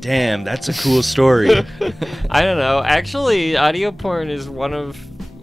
Damn, that's a cool story. I don't know. Actually, audio porn is one of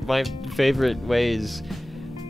my favorite ways.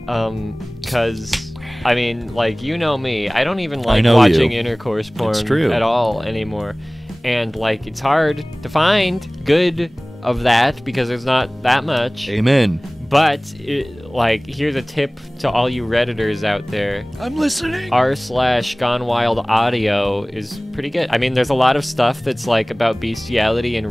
Um, cause I mean, like you know me, I don't even like watching you. intercourse porn true. at all anymore. And like, it's hard to find good of that because there's not that much. Amen. But it, like, here's a tip to all you redditors out there: I'm listening. r slash gone wild audio is pretty good. I mean, there's a lot of stuff that's like about bestiality and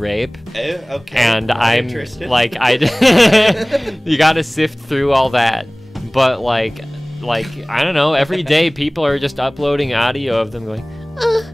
rape Oh, okay. and I'm like I you got to sift through all that. But like like I don't know, every day people are just uploading audio of them going uh,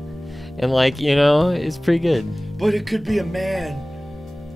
and like, you know, it's pretty good. but it could be a man.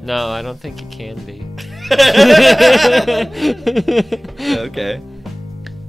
No, I don't think it can be. okay.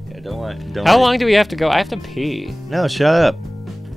Yeah, don't want. Don't How want- long do we have to go? I have to pee. No, shut up.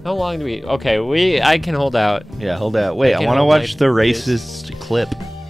How long do we Okay, we I can hold out. Yeah, hold out. Wait, I I, want to watch my the piss. racist clip.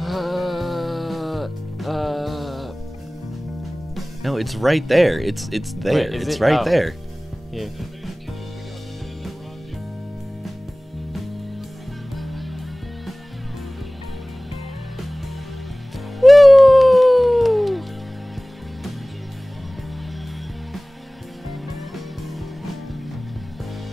Uh, uh No, it's right there. It's it's there. Wait, it's it? right Oh. there. yeah.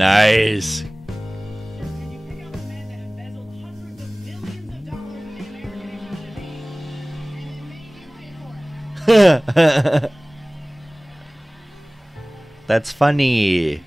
Whereas That's couldn't.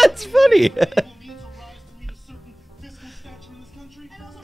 That's funny.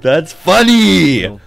That's funny.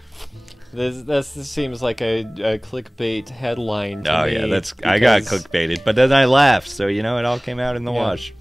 This, this, this seems like a, a clickbait headline. To Oh me yeah, that's I got clickbaited, but then I laughed, so you know it all came out in the Yeah. wash.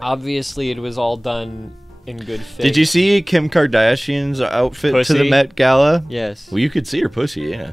Obviously, it was all done in good faith. Did you see Kim Kardashian's outfit to the Met Gala? Yes. Well, you could see her pussy. Yeah.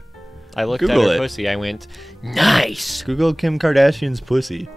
I looked Google at her it. pussy. I went, nice. Google Kim Kardashian's pussy.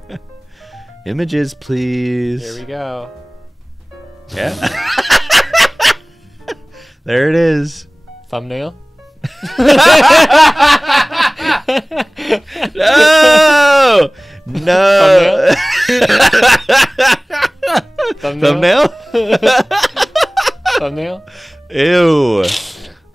Images, please. Here we go. Yeah. there it is. Thumbnail. No! No! Thumbnail. Thumbnail? Thumbnail. Ew.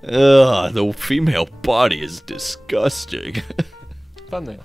Ugh, the female body is disgusting. Thumbnail.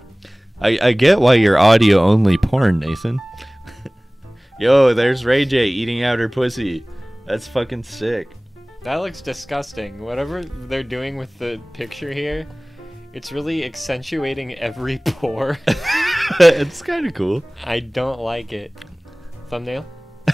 I, I get why you're audio only porn, Nathan. Yo, there's Ray J eating out her pussy. That's fucking sick. That looks disgusting. Whatever they're doing with the picture here, it's really accentuating every pore. it's kind of cool. I don't like it. Thumbnail.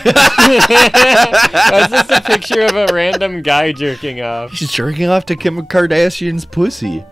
That's just a picture of a random guy jerking off. He's jerking off to Kim Kardashian's pussy.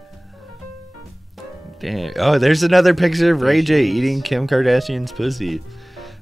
Oh, there's another picture of Ray J eating Kim Kardashian's pussy.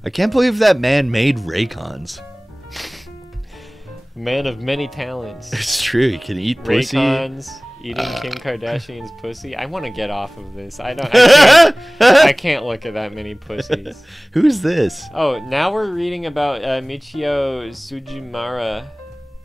I can't believe that man made Raycons. Man of many talents. It's true. He can eat pussy, Raycons. Eating Kim Kardashian's pussy. I want to get off of this. I don't. I can't, I can't look at that many pussies. Who's this? Oh, now we're reading about uh, Michiyo Tsujimura,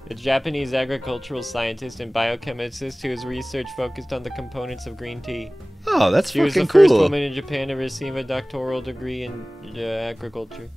a Japanese agricultural scientist and biochemist whose research focused on the components of green tea. Oh, that's She was the fucking first cool. woman in Japan to receive a doctoral degree in uh, agriculture.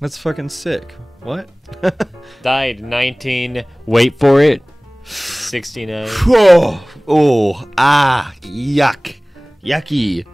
That's fucking sick. What? Died 19. Wait for it. 69. Whoa! Oh! Ah! Yuck! Yucky!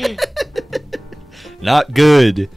Not good.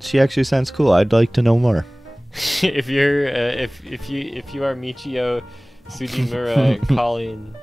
She actually sounds cool. I'd like to know more. if you're uh, if if you if you are Michiyo Tsujimura, call in.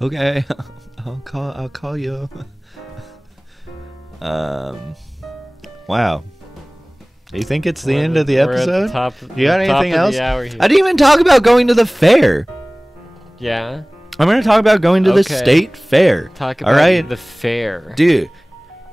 Okay, I'll call. I'll call you. um. Wow. Do you think it's the We're end of the episode? top, You got anything else? The. I didn't even talk about going to the fair. yeah. I'm gonna talk about going to the state fair. Talk about right? the fair. dude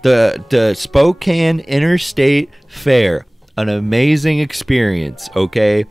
the the spokane interstate fair an amazing experience okay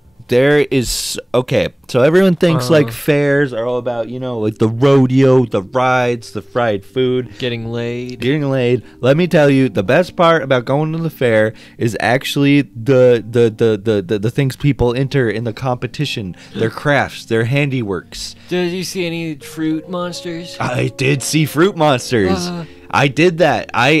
there is okay so everyone thinks Uh-huh. like fairs are all about you know like the rodeo the rides the fried food Getting laid. getting laid let me tell you the best part about going to the fair is actually the the the the, the, the things people enter in the competition their crafts their handiworks Did you see any fruit monsters? I did see fruit monsters. Uh. I did that. I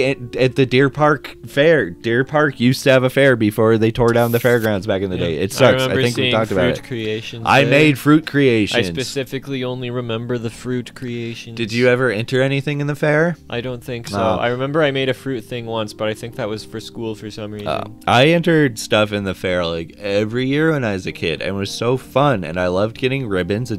at, at the Deer Park Fair. Deer Park used to have a fair before they tore down the fairgrounds back in the day. It sucks. I, remember think we talked about it. creations. I there. made fruit creations. I specifically only remember the fruit creations. Did you ever enter anything in the fair? I don't think so. No. I remember I made a fruit thing once, but I think that was for school for some reason. Uh, I entered stuff in the fair like every year when I was a kid, and it was so fun. And I loved getting ribbons. It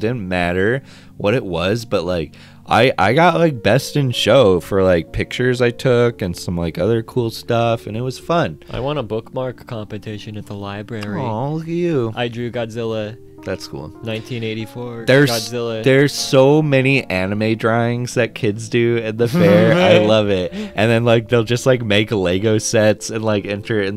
didn't matter what it was, but like I I got like best in show for like pictures I took and some like other cool stuff, and it was fun. I won a bookmark competition at the library. Oh, look at you. I drew Godzilla That's cool. 1984. There's Godzilla. there's so many anime drawings that kids do at the fair. I love it. And then like they'll just like make Lego sets and like enter it in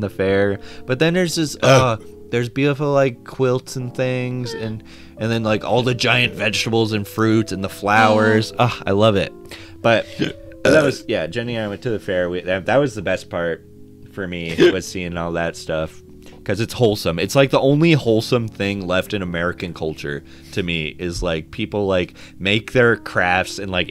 the fair. But then there's this uh there's beautiful like quilts and things and and then like all the giant vegetables and fruits and the flowers. Ah, I love it. But that was yeah, Jenny and I went to the fair. We, that, that was the best part for me was seeing all that stuff because it's wholesome. It's like the only wholesome thing left in American culture to me is like people like make their crafts and like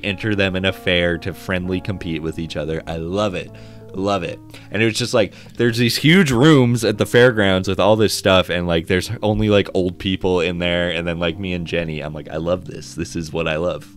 enter them in a fair to friendly compete with each other. I love it. Love it. And it was just like there's these huge rooms at the fairgrounds with all this stuff and like there's only like old people in there and then like me and Jenny. I'm like I love this. This is what I love.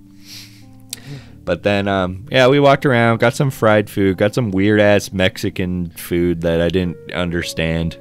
But then, um, yeah, we walked around, got some fried food, got some weird ass Mexican food that I didn't understand,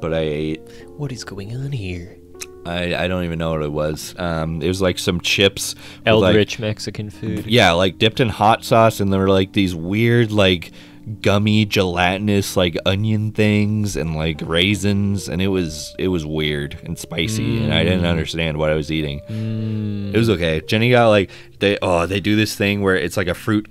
but I ate. what is going on here? I, I don't even know what it was. Um, it was like some chips. with, like- Mexican food. yeah, like dipped in hot sauce, and there were like these weird, like gummy, gelatinous, like onion things, and like raisins, and it was it was weird and spicy, and I didn't mm. understand what I was eating. Mm. It was okay. Jenny got like they oh they do this thing where it's like a fruit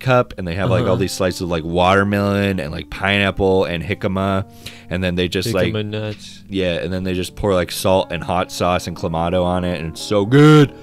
cup, and they have like all uh-huh. these slices of like watermelon and like pineapple and jicama, and then they just like nuts. yeah, and then they just pour like salt and hot sauce and clamato on it, and it's so good.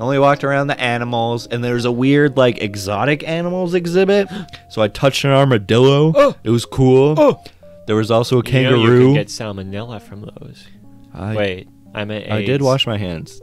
Only walked around the animals, and there's a weird like exotic animals exhibit. So I touched an armadillo. Oh. It was cool. Oh. There was also a You know kangaroo. you can get salmonella from those. I, Wait, I meant I did wash my hands.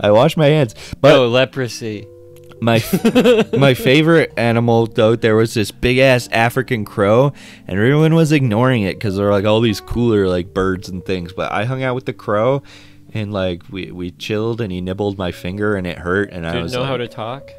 I washed my hands, but oh, leprosy. my my favorite animal though there was this big ass african crow and everyone was ignoring it because there were like all these cooler like birds and things but i hung out with the crow and like we, we chilled and he nibbled my finger and it hurt and i Didn't was know like, how to talk.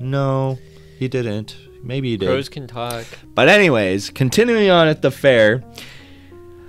no he didn't maybe he did Crows can talk. but anyways continuing on at the fair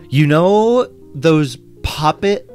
you know those poppet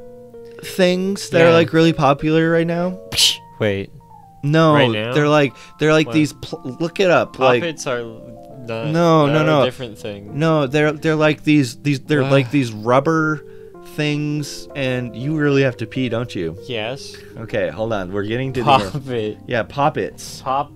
things that are like really popular right now Wait, no Right they're like they're like What? these pl- look it up like puppets are not. No, no, no. Different thing. No, they're they're like these these they're like these rubber things, and you really have to pee, don't you? Yes. Okay, hold on. We're getting to the Poppet. yeah poppets. Pop.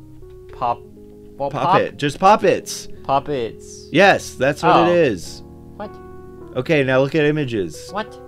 Pop. Well, Pop it, just poppets. Pop. Poppets. Yes, that's what Oh. it is. What? Okay, now look at images. What?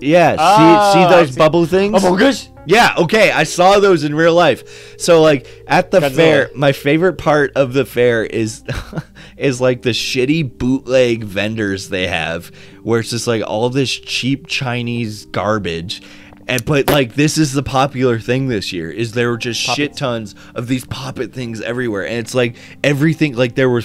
Yeah, Oh, see, see ah, those see. bubble things? Oh my gosh! Yeah, okay. I saw those in real life. So like at the Godzilla. fair, my favorite part of the fair is is like the shitty bootleg vendors they have where it's just like all this cheap Chinese garbage. And but like this is the popular thing this year is there were just shit tons of these poppet things everywhere and it's like everything like there was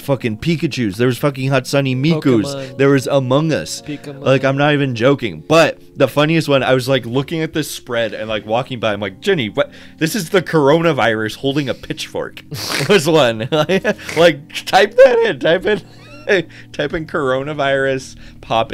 fucking Pikachu's, there was fucking Hatsune Miku's, Pokemon. there was Among Us. Pokemon. Like I'm not even joking. But the funniest one, I was like looking at this spread and like walking by. I'm like, Jenny, what? This is the coronavirus holding a pitchfork. was one. like, type that in. Type in. type in coronavirus. Pop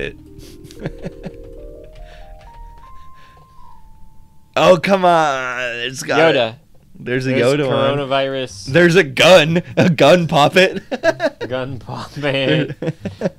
oh come on! It's got Yoda. There's a There's Yoda one. coronavirus There's a gun. A gun puppet. gun man.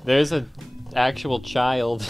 There's an actual child.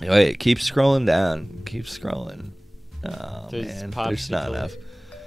Wait, keep scrolling down. Keep scrolling. Oh There's man, there's not enough.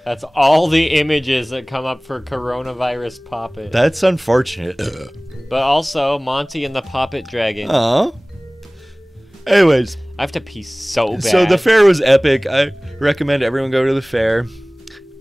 That's all the images that come up for coronavirus poppet. That's unfortunate. but also Monty and the Poppet Dragon. Oh. Anyways, I have to pee so bad. so the fair was epic. I recommend everyone go to the fair.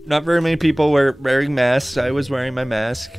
Not very many people were wearing masks. I was wearing my mask.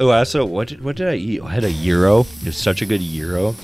Oh, also, what did, what did I eat? I had a gyro. It was such a good gyro.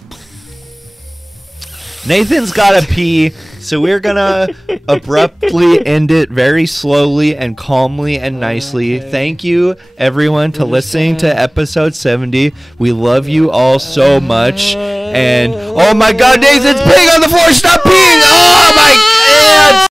Nathan's got to pee, so we're gonna abruptly end it very slowly and calmly and oh, nicely. Thank you, everyone, to listening to episode 70. We love you all so much. And oh my God, Nathan's peeing on the floor! Stop peeing! Oh my God!